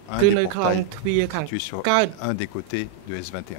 un des portails situé sur un des côtés de S21.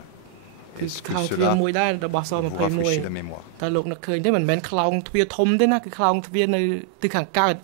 Est-ce que cela vous rafraîchit la mémoire តើលោកនឹកឃើញទេមិនមែនខ្លោងទ្វារធំទេណាគឺខ្លោងទ្វារនៅទិសខាងកើត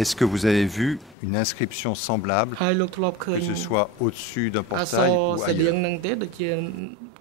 Est-ce que vous avez vu une inscription semblable, que ce soit au-dessus d'un portail ou ailleurs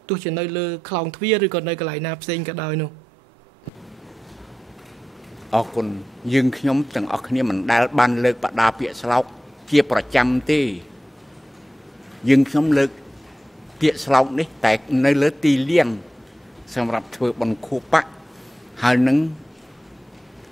ទោះជានៅលើខ្លោងទ្វារឬក៏នៅកន្លែងណាផ្សេងក៏ដោយនោះអរគុណយើងខ្ញុំទាំងអស់គ្នាមិនដែលបានលើកបដាពាក្យស្លោកជាប្រចាំទេយើងខ្ញុំលើកពាក្យស្លោកនេះតែនៅលើទីលានសម្រាប់ធ្វើបន់ខួបៈហើយនឹង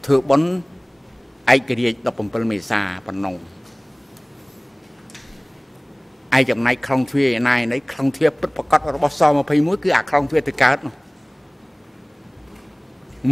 ធ្វើបន់ឯករាជ្យ17មេសាប៉ុណ្ណឹង ឯចំណែកខ្លងទ្វាឯណៃនេះខ្លងទ្វាពិតប្រកបរបស់ស21គឺអាខ្លងទ្វាទៅកើតនោះ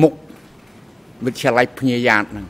មុខវិទ្យាល័យភញាយ៉ាតហ្នឹង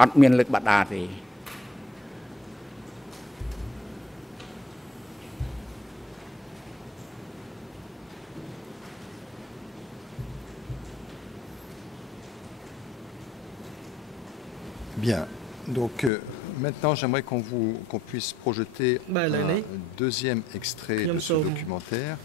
អត់មានលើកបដាទេបៀ Donc, euh, maintenant, j'aimerais qu'on puisse projeter un deuxième extrait de ce documentaire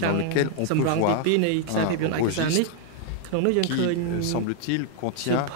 dans lequel on peut voir un registre qui, semble-t-il, contient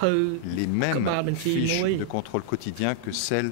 les mêmes fiches de contrôle quotidien que celles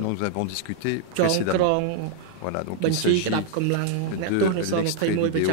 dont nous avons discuté précédemment. Voilà, donc il s'agit de l'extrait vidéo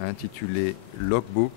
intitulé Logbook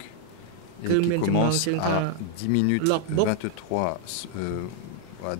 et qui commence à 10 minutes 23 euh, à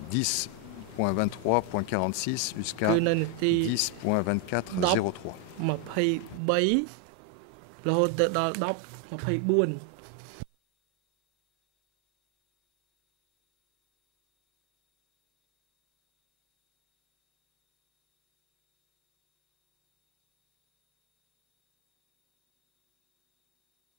10.23.46 jusqu'à 10.24.03.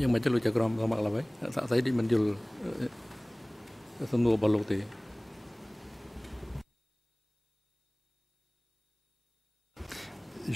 យ៉ាងម៉េចទៅលោកចក្រមសមក្លាវិញសាក់សីដូចមិនយល់សំណួររបស់លោកទេ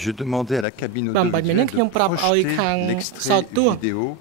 Je demandais à la cabine audio de projeter l'extrait vidéo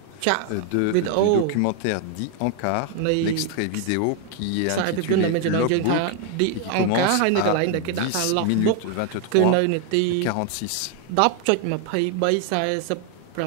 de, du documentaire dit Ankar, l'extrait vidéo qui est intitulé Logbook et qui commence à 10 minutes 23 46. ហ្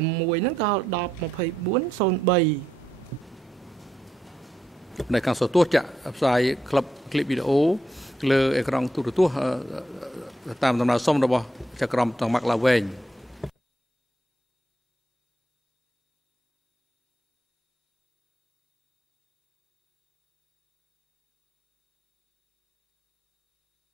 នឹងដល់10 2403នៅខាងសទស្សចាក់ផ្សាយក្លឹបคลิปវីដេអូលើអេក្រង់ទូរទស្សន៍តាមដំណើរសុំរបស់ចក្រមតងម៉ាក់ឡាវែង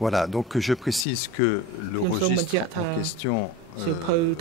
Voilà, donc je précise que le registre en question euh,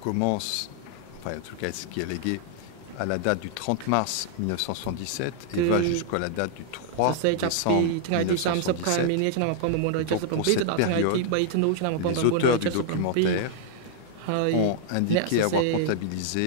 commence, enfin en tout cas ce qui est légué, à la date du 30 mars 1977 et va jusqu'à la date du 3 décembre 1977. Donc pour cette période, les auteurs du documentaire ont indiqué avoir comptabilisé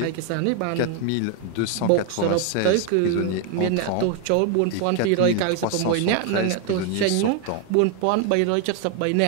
4296 prisonniers entrants et 4373 prisonniers sortants.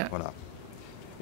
Voilà.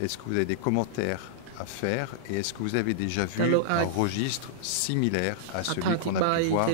Est-ce que vous avez des commentaires à faire et est-ce que vous avez déjà vu un registre similaire à celui qu'on a pu voir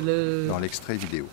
dans l'extrait vidéo?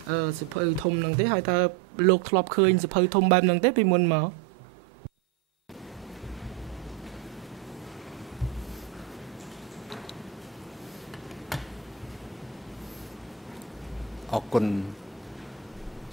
គុណ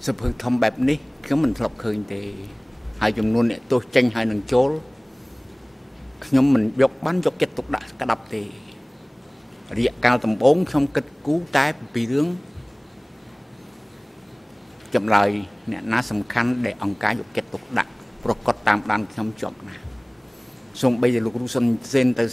សភើធំបែបនេះខ្ញុំមិនធ្លាប់ឃើញទេហើយចំនួនអ្នកទោសចេញហើយនឹងចូលខ្ញុំមិនយកបានយកចិត្តទុកដាក់ក្តាប់ទេរយៈកាលដំបូងខ្ញុំគិតគូរតែពីរឿងចម្លើយអ្នកណាសំខាន់ដែលអង្គការយកចិត្តទុកដាក់ប្រកបតាមដានខ្ញុំជាប់ណាសូម្បីតែលោកគ្រូសុនសេនទៅ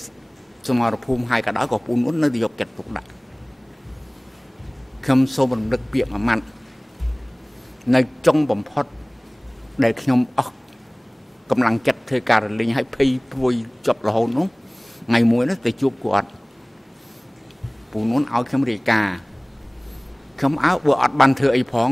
សមរភូមិហើយក៏ដោយក៏ពូននោះនៅតែយកចិត្តទុកដាក់ ខ្ញុំសូមរំលឹកពាក្យមួយម៉ាត់នៅចុងបំផុត ដែលខ្ញុំអស់កម្លាំងចិត្តធ្វើការរលែងឲ្យភ័យព្រួយជាប់រហូតនោះថ្ងៃមួយនោះទៅជួបគាត់ពូនួនឲ្យខ្ញុំរាយការខ្ញុំអើបើអត់បានធ្វើអីផង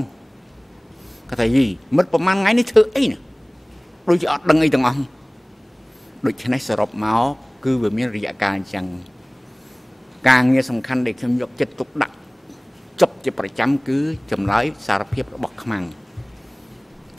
គាត់ថាយីមិត្តប្រហែលថ្ងៃនេះធ្វើអីណាដូចជាអត់ដឹងអីទាំងអស់ដូច្នេះសរុបមកគឺវាមានរយៈកាលអញ្ចឹងការងារសំខាន់ដែលខ្ញុំយកចិត្តទុកដាក់ ចប់ជាប្រចាំគឺចម្លើយសារភាពរបស់ខ្មាំង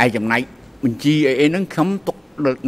ឯចំណែកបញ្ជីអីអីហ្នឹងខ្ញុំទុក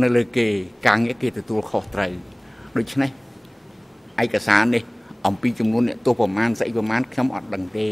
នៅលើគេ ការងារគេទទួលខុសត្រូវដូច្នេះឯកសារនេះ អំពីចំនួនអ្នកទោសប្រមាណស្អីប្រមាណខ្ញុំអត់ដឹងទេ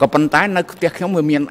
ក៏ប៉ុន្តែនៅផ្ទះខ្ញុំវាមាន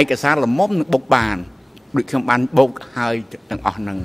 ឯកសារលមុំនឹងបុកបានដូចខ្ញុំបានបោកហើយទាំងអស់ហ្នឹង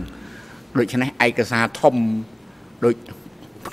ដូច្នេះឯកសារធំដូច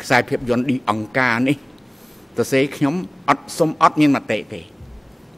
ខ្សែភាពយន្តឌីអង្ការនេះ ទៅសេខ្ញុំអត់សុំអត់មានមតិទេ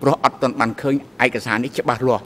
ព្រោះអត់ទាន់បានឃើញឯកសារនេះច្បាស់លាស់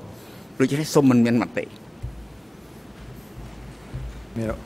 ដូច្នេះសូមមិនមានមតិ Mais alors,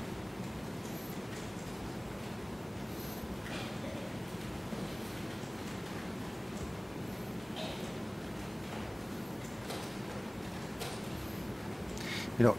Alors,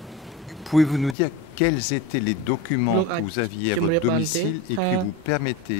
pouvez-vous nous dire quels étaient les documents que vous aviez à votre domicile et qui vous permettaient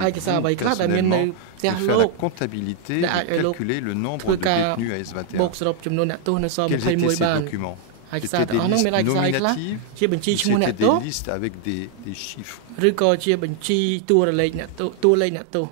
personnellement de faire la comptabilité, de calculer le nombre de détenus à S21 Quels étaient ces documents C'était des listes nominatives C'était des listes avec des, des chiffres ឬក៏ជាបញ្ជីតួលេខអ្នកទោសតួលេខអ្នកទោស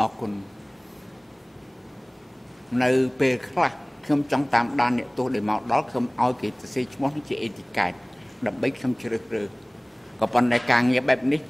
អរគុណនៅពេលខ្លះ ខ្ញុំចង់តាមដានអ្នកទោសដែលមកដល់ខ្ញុំឲ្យគេទៅសេឈ្មោះនេះជាអេតិកែតដើម្បីខ្ញុំជ្រើសរើសក៏ប៉ុន្តែការងារបែបនេះ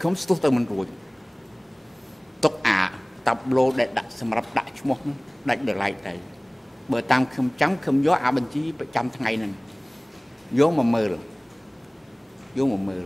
ខ្ញុំស្ទុះទៅមិនរួចទុកអាតាប់ឡូដែលដាក់សម្រាប់ដាក់ឈ្មោះនោះដាច់ដライទៅបើតាមខ្ញុំចាំខ្ញុំយកអាបញ្ជីប្រចាំថ្ងៃហ្នឹងយកមកមើលយកមកមើល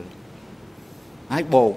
ហើយបោក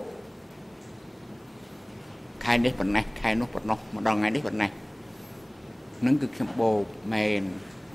ខែនេះប៉ុណ្ណេះខែនោះប៉ុណ្ណោះម្ដងថ្ងៃនេះប៉ុណ្ណេះ នឹងគឺខ្ញុំបោកមែន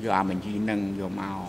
យកអាបញ្ជីនឹងយកមក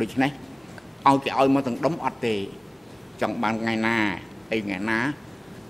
ដូច្នេះឲ្យគេឲ្យមកទាំងដុំអត់ទេ ចង់បានថ្ងៃណាអីថ្ងៃណា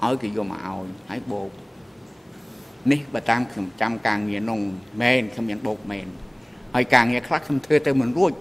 ឲ្យគេយកមកឲ្យហើយបោកនេះបើតាមខ្ញុំចាំការងារនោះមែនខ្ញុំមានបោកមែនហើយការងារខ្លះខ្ញុំធ្វើទៅមិនរួច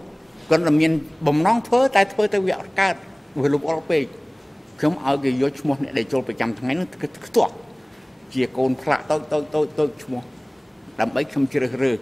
គាត់តែមានបំណងធ្វើតែធ្វើទៅវាអត់កើតវាលុបអល់ពេកខ្ញុំឲ្យគេយកឈ្មោះអ្នកដែលចូលប្រចាំថ្ងៃនោះខ្ទាស់ជាកូនផ្លាក់តូចតូចតូចតូចឈ្មោះ ដើម្បីខ្ញុំជ្រើសរើស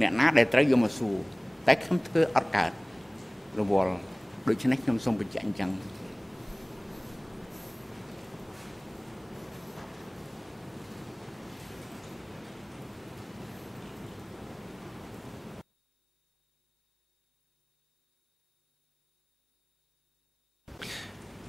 អ្នកណាដែលត្រូវយកមកសួរតែខ្ញុំធ្វើអត់កើតរវល់ដូច្នេះខ្ញុំសូមបញ្ជាក់អញ្ចឹង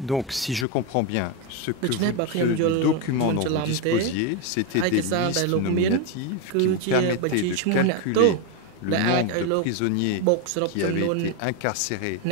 Donc, si je comprends bien, ce que vous, ce document dont vous disposiez, c'était des listes nominatives qui vous permettaient de calculer le nombre de prisonniers qui avaient été incarcérés à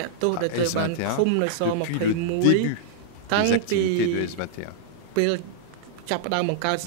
S21 depuis le début des activités de S21.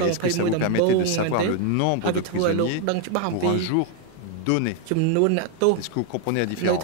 Est-ce que ça vous permettait de savoir le nombre de prisonniers pour un jour donné? Est-ce que vous comprenez la différence?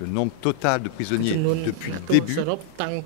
Le nombre total de prisonniers depuis le début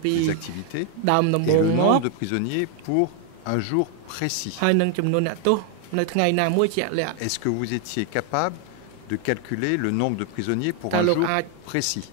des activités et le nombre de prisonniers pour un jour précis. Est-ce que vous étiez capable de calculer le nombre de prisonniers pour un jour précis?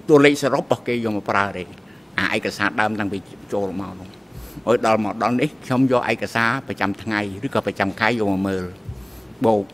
តប្រាកដជាក់លាក់បានទេថ្ងៃនោះខ្ញុំបូកបានក៏ប៉ុន្តែអាឯកសារដើមហ៎បែបជាខ្ញុំយកឯកណែតួតួលេខសរុបរបស់គេយកមកប្រើទេអាឯកសារដើមតាំងពីចូលមកនោះឲ្យដល់មកដល់នេះខ្ញុំយកឯកសារប្រចាំថ្ងៃឬក៏ប្រចាំខែយកមកមើលបូក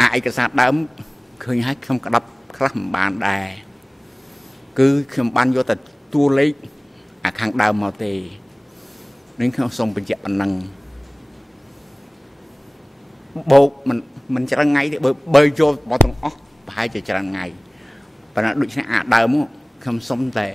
អាឯកសារដើមឃើញហើយខ្ញុំក្តាប់ខ្លះមិនបានដែរគឺខ្ញុំបានយកតែតួលេខអាខាងដើមមកទេនឹងខ្ញុំសូមបញ្ជាក់ប៉ុណ្ណឹងបោកមិនមិនច្រើនថ្ងៃទេបើបើយកមកទាំងអស់ប្រហែលជាច្រើនថ្ងៃ ប៉ុន្តែដូច្នេះអាដើមមកខ្ញុំសុំតែ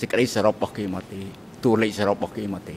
សេចក្តីសរុបរបស់គេមកទេតួលេខសរុបរបស់គេមកទេ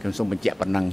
ខ្ញុំសូមបញ្ជាក់ប៉ុណ្ណឹង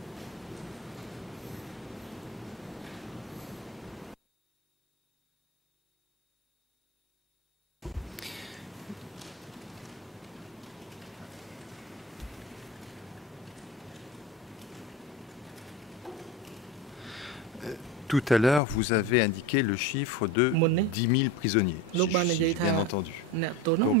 Tout à l'heure, vous avez indiqué le chiffre de 10 000 prisonniers. Si j'ai bien entendu. Donc,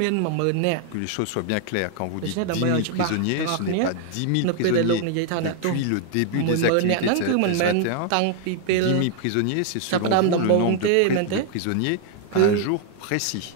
que les choses soient bien claires. Quand vous dites 10 000 prisonniers, ce n'est pas 10 000 prisonniers depuis le début des activités de S21. 10 000 prisonniers, c'est selon vous le nombre de, de prisonniers à un jour précis.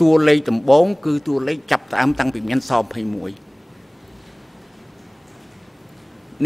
តថាការដែលខ្ញុំបោកនោះតួលេខដំបូងគឺតួលេខចាប់តាមតាំងពីមានស21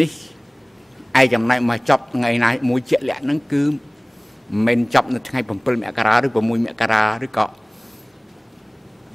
នេះឯចំណែកមកចប់ថ្ងៃណាមួយជាក់លាក់ហ្នឹងគឺមិនចប់នៅថ្ងៃ7មករាឬ6មករាឬក៏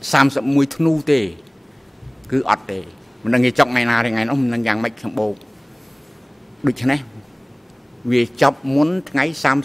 31ធ្នូទេ គឺអត់ទេមិនដឹងគេចប់ថ្ងៃណាឬថ្ងៃនោះមិនដឹងយ៉ាងម៉េចខ្ញុំបោកដូច្នេះវាចប់មុនថ្ងៃ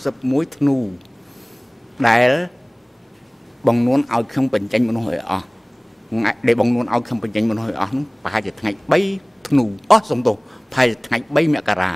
31ធ្នូដែល បងនួនឲ្យខ្ញុំបញ្ចេញមនុស្សឲ្យអស់ថ្ងៃដែលបងនួនឲ្យខ្ញុំបញ្ចេញមនុស្សឲ្យអស់នោះប្រហែលជាថ្ងៃ3ធ្នូអស់សំទោសប្រហែលថ្ងៃ3មករា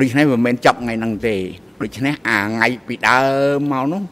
ដូច្នេះមិនមែនចាប់ថ្ងៃហ្នឹងទេដូច្នេះអាថ្ងៃពីដើមមកនោះ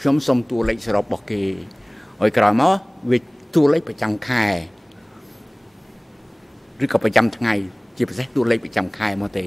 ខ្ញុំសុំតួលេខសរុបរបស់គេហើយក្រោយមកវាតួលេខប្រចាំខែឬក៏ប្រចាំថ្ងៃ ជាពិសេសតួលេខប្រចាំខែមកទេ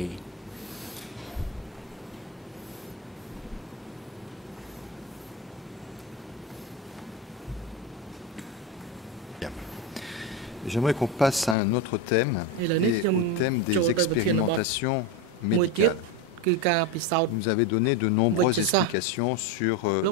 J'aimerais qu'on passe à un autre thème, et au thème des expérimentations médicales. Vous nous avez donné de nombreuses explications sur euh,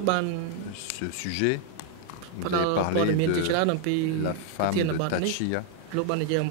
ce sujet. Vous avez parlé de la femme de Tachia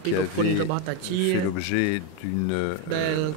qui avait fait l'objet d'une euh,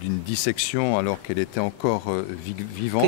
d'une dissection alors qu'elle était encore euh, vivante.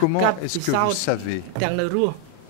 Comment est-ce que vous savez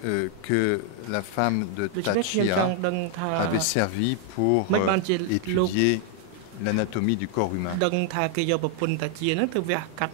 euh, que la femme de Tachia avait servi pour euh, étudier l'anatomie du corps humain?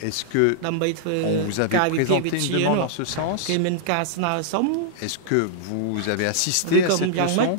Est-ce que on vous avait présenté une demande en ce sens? Est-ce que vous avez assisté à cette leçon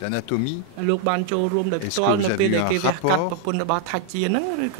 d'anatomie? Est-ce que vous avez eu un rapport?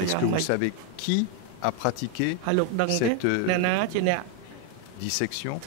Est-ce que vous savez qui a pratiqué cette dissection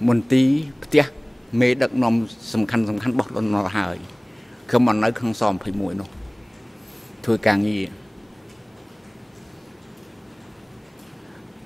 មអធិប្បាយច្បាស់កាលនោះខ្ញុំនៅជាអនុប្រធានខ្ញុំបញ្ចប់បេសកកម្មទៅប្រមូលឯកសារពីមន្ទីរផ្ទះមេដឹកនាំសំខាន់សំខាន់របស់លន់នល់ហើយខ្ញុំមកនៅក្នុងស21នោះធ្វើការងារ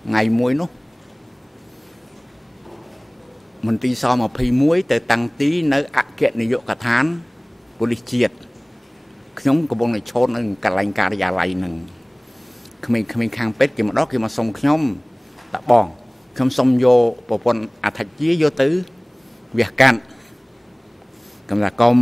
ថ្ងៃមួយនោះមន្ទីរស21ទៅតាំងទីនៅអគ្គនាយកដ្ឋានប៉ូលីសជាតិខ្ញុំកំពុងតែឈរនៅកន្លែងការិយាល័យហ្នឹងក្មេងៗខាងពេទ្យគេមកដល់គេមកសុំខ្ញុំតាបង ខ្ញុំសុំយកប្រពន្ធអធិជាយកទៅវះកាត់កំថាកុំ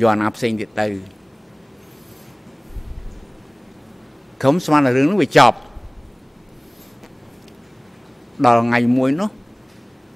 យកអាណាផ្សេងទៀតទៅខ្ញុំស្មានរឿងនោះវាចប់ដល់ថ្ងៃមួយនោះ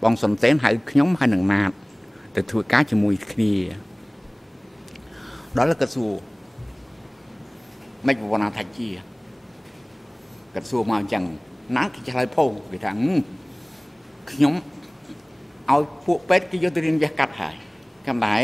បងសំសែនហៅខ្ញុំហើយនឹងណាតទៅធ្វើការជាមួយគ្នាដល់គាត់សួរមិនប្រពន្ធអធិជាគាត់សួរមកអញ្ចឹង ណាគេឆ្លើយផងគេថាខ្ញុំឲ្យពួកពេទ្យគេយកទៅរៀនវះកាត់ហើយកំដៅ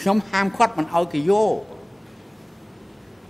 ខ្ញុំហាមគាត់មិនឲ្យគេយក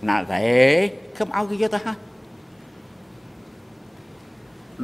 ណាតែខ្ញុំឲ្យគេយកទៅហើយ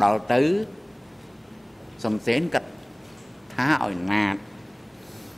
ដល់ទៅសំសេនគាត់ថាឲ្យណាត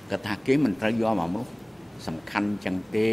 គាត់ថាគេមិនត្រូវយកមកមនុស្សសំខាន់ចឹងទេ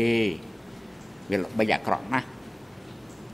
វាល្បីអាក្រក់ណាស់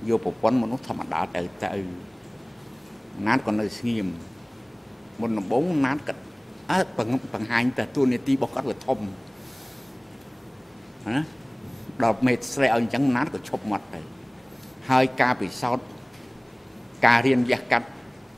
យកប្រពន្ធមនុស្សធម្មតាទៅទៅ ណាតក៏នៅស្ងៀមមុនដំបូងណាតក៏អើបង្ហាញតែទួលនីតិរបស់គាត់វាធំណាដល់មេស្រែឲ្យអញ្ចឹងណាតក៏ឈប់មាត់ទៅហើយការពិសោធន៍ការរៀនវះកាត់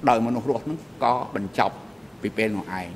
ដោយមនុស្សរស់ហ្នឹងក៏បញ្ចប់ពីពេលនោះឯង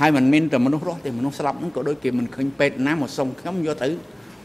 ហើយមិនមែនតែមនុស្សរស់ទេមនុស្សស្លាប់ហ្នឹងក៏ដូចគេមិនឃើញពេទ្យណាមកសុំខ្ញុំយកទៅ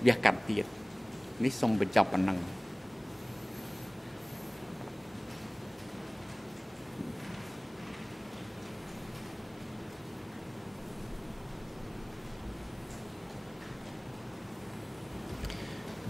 វះកាត់ទៀតនេះសូមបញ្ចប់ប៉ុណ្ណឹង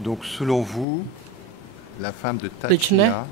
Donc selon vous, la femme de Tachia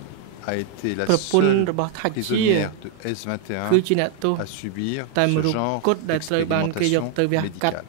a été la seule prisonnière de S21 à subir ce genre d'expérimentation médicale.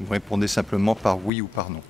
Vous répondez simplement par oui ou par non.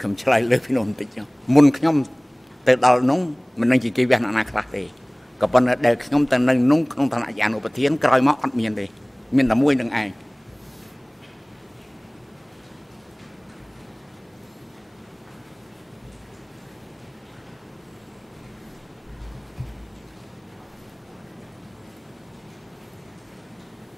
ខ្ញុំឆ្លើយលើពីនោះបន្តិចមុនខ្ញុំទៅដល់នោះមិននឹងជាគេវះណាខ្លះទេក៏ប៉ុន្តែដែលខ្ញុំទៅនៅនោះក្នុងឋានៈជាអនុប្រធានក្រោយមកអត់មានទេ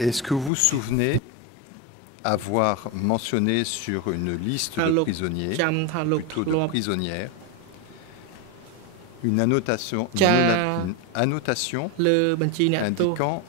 Est-ce que vous vous souvenez avoir mentionné sur une liste de prisonniers, plutôt de prisonnières, une annotation, une, annotation indiquant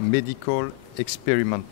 medical experiment,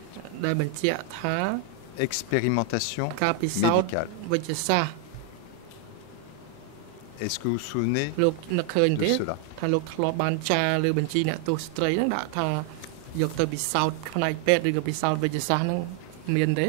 expérimentation médicale. Est-ce que vous vous souvenez de cela ថាលោកធ្លាប់បានចារលើបញ្ជីអ្នកទោសស្ត្រីហ្នឹងដាក់ថាយកទៅពិសោធន៍ផ្នែកពេទ្យឬក៏ពិសោធន៍វិទ្យាសាស្ត្រហ្នឹងមានទេ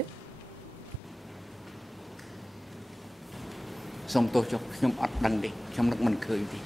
សូមទោសចុះខ្ញុំអត់ដឹងទេខ្ញុំនឹកមិនឃើញទេ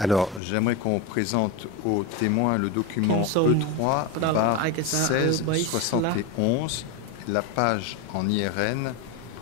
Alors, j'aimerais qu'on présente aux témoins le document E3 par 1671, la page en IRN.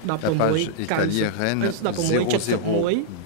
La page est à l'IRN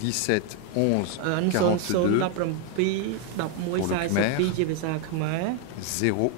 0017 11 42 pour le Khmer,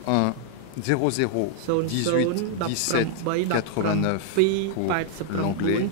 01 00 18 17 89 pour l'anglais.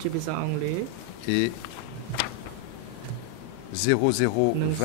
et 0029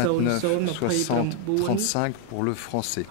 60 35 pour le français.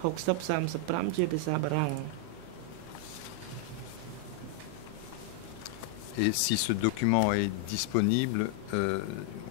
Et si ce document est disponible, euh,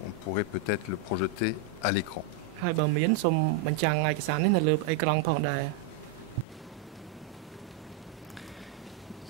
on pourrait peut-être le projeter à l'écran.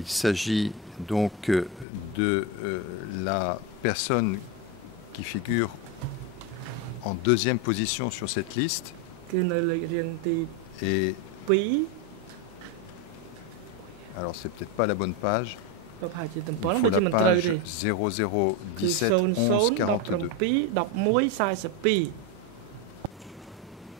Il s'agit donc de euh, la personne qui figure en deuxième position sur cette liste. Et alors c'est peut-être pas la bonne page. Il faut la page 0017 11 42.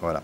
Voilà.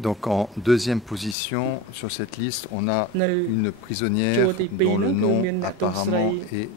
Donc en deuxième position sur cette liste, on a une prisonnière dont le nom apparemment est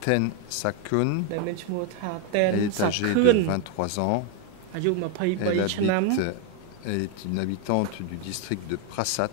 Ten Sakun. Elle est âgée de 23 ans. Elle, habite, elle est une habitante du district de Prasat,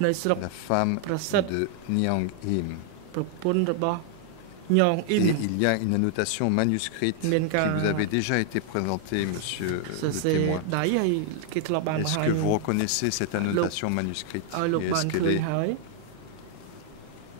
la femme de Nyang Im. Et il y a une annotation manuscrite qui vous avait déjà été présentée, monsieur le témoin. Est-ce que vous reconnaissez cette annotation manuscrite et est-ce qu'elle est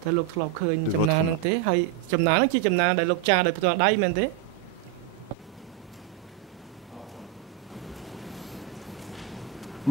តើលោកធ្លាប់ឃើញចំណានឹងទេហើយចំណានឹងជាចំណាដែលលោកចារដោយផ្ទាល់ដៃមែនទេ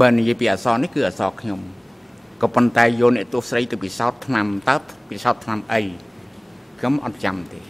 បើនិយាយពីអសរ នេះគឺអសរខ្ញុំក៏ប៉ុន្តែយកអ្នកទោសស្រីទៅពិសោធន៍ឆ្នាំតើពិសោធន៍ឆ្នាំអី ខ្ញុំអត់ចាំទេ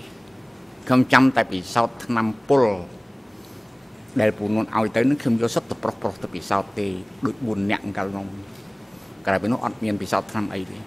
ខ្ញុំចាំតែពិសោធន៍ឆ្នាំពុលដែលពូនួនឲ្យទៅនឹងខ្ញុំយកសុទ្ធទៅប្រុសប្រុសទៅពិសោធន៍ទេដូច4នាក់កាលនោះក្រៅពីនោះអត់មានពិសោធន៍ឆ្នាំអីទេ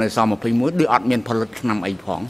នៅស21ដូចអត់មានផលិតឆ្នាំអីផង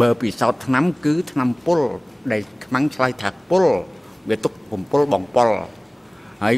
បើពិសោធន៍ឆ្នាំគឺឆ្នាំពុលដែលខ្មាំងឆ្លើយថាពុលវាទុកបំពុលបងប៉ុលហើយ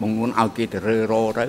បងនួនឲ្យគេទៅរើរោទៅ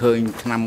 ឃើញឆ្នាំ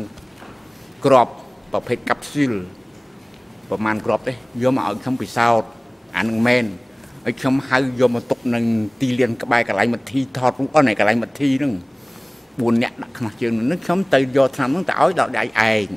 ក្រប ប្រភេទកាប់ស៊ូលប្រហែលក្របទេយកមកឲ្យខ្ញុំពិសោធន៍អានឹងមែនហើយខ្ញុំហៅយកមកទុកនឹងទីលានក្បែរកន្លែងមធីថតរូបអស់នៅកន្លែងមធីហ្នឹង4នាក់ដាក់ខ្នោះជើងនឹងខ្ញុំទៅយកឆ្នាំហ្នឹងទៅឲ្យដល់ដៃឯង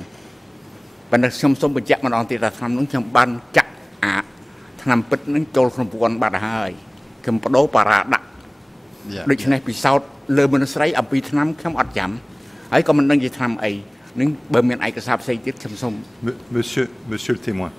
ប៉ុន្តែខ្ញុំសូមបញ្ជាក់ម្ដងទៀតថាឆ្នាំហ្នឹងខ្ញុំបានចាក់អាឆ្នាំពិតហ្នឹងចូលក្នុងប្រព័ន្ធបាត់ហើយខ្ញុំបដូរបារាដាក់ដូច្នេះពិសោធន៍លើមនុស្សស្រីអំពីឆ្នាំខ្ញុំអត់ចាំហើយក៏មិនដឹងជាឆ្នាំអី Monsieur, monsieur le témoin.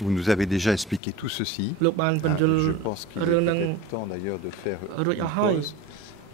Vous nous avez déjà expliqué tout ceci. Ah, je pense qu'il est temps d'ailleurs de faire une pause.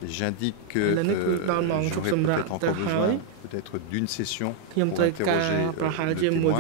J'indique que euh, j'aurai peut-être encore besoin peut-être d'une session pour interroger euh, le témoin.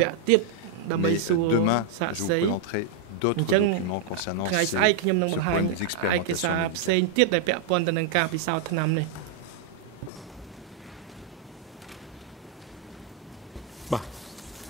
Mais demain, je vous présenterai d'autres documents concernant ces, ce point des expérimentations médicales. បាទ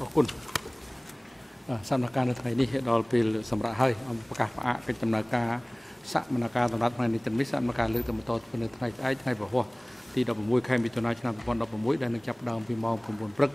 អរគុណសំណការនៅថ្ងៃនេះដល់ពេលសម្រាប់ហើយអំប្រកាសផ្អាកកិច្ចដំណើរការសមនការដំណើរថ្ងៃនេះទាំងនេះសមនការលើកទៅបន្តធ្វើនៅថ្ងៃស្អែកថ្ងៃពហុទី16ខែមិថុនាឆ្នាំ2016ដែលនឹងចាប់ផ្ដើមពីម៉ោង9ព្រឹក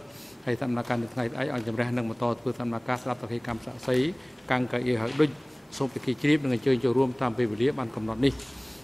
ហើយសកម្មភាពនៅថ្ងៃស្អែកអង្គជំរះនឹងបន្តធ្វើសកម្មភាពស្ដាប់តកិកម្មស័ក្តិសិទ្ធិកាំងកៅអីហើយដូចសូមពិធីជ្រាបនិងអញ្ជើញចូលរួមតាមពេលវេលាបានកំណត់នេះ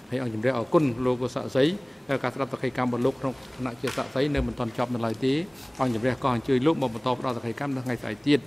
ហើយអង្គជំរះអរគុណលោកស័ក្តិសិទ្ធិការស្ដាប់តកិកម្មរបស់លោកក្នុងឋានៈជាស័ក្តិសិទ្ធិនៅមិនទាន់ចប់នៅឡើយទេអង្គជំរះក៏អញ្ជើញលោកមកបន្តផ្ដល់តកិកម្មនៅថ្ងៃស្អែកទៀត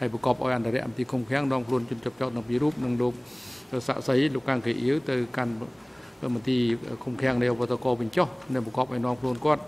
ហើយប្រកបឲ្យអន្តរអំពីគុំខាំងដងខ្លួនជនជាប់ចោតនៅពីរូបនិងលោកស័ក្តិសិទ្ធិលោកកាំងកៅអ៊ីវទៅកាន់មន្ទីរគុំខាំងនៃអវតកវិញចុះនៅប្រកបឲ្យនាំខ្លួនគាត់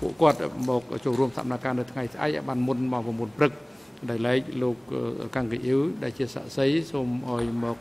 ពួកគាត់មកចូលរួមសកម្មភាពនៅថ្ងៃស្អែកបានមុនម៉ោង9ព្រឹកដែលឡែកលោកកាំងកអ៊ីវដែលជាស័ក្តិសិទ្ធិសូមឲ្យមក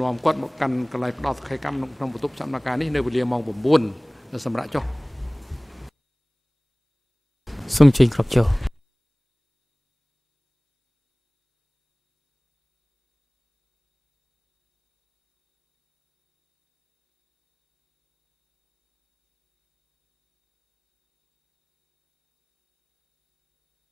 នាំគាត់មកកាន់កន្លែងផ្ដោតសកម្មកម្មក្នុងបន្ទប់សកម្មភាពនេះនៅវេលាម៉ោង9សម្រាប់ចុះសូមជើញគ្រប់ចុះ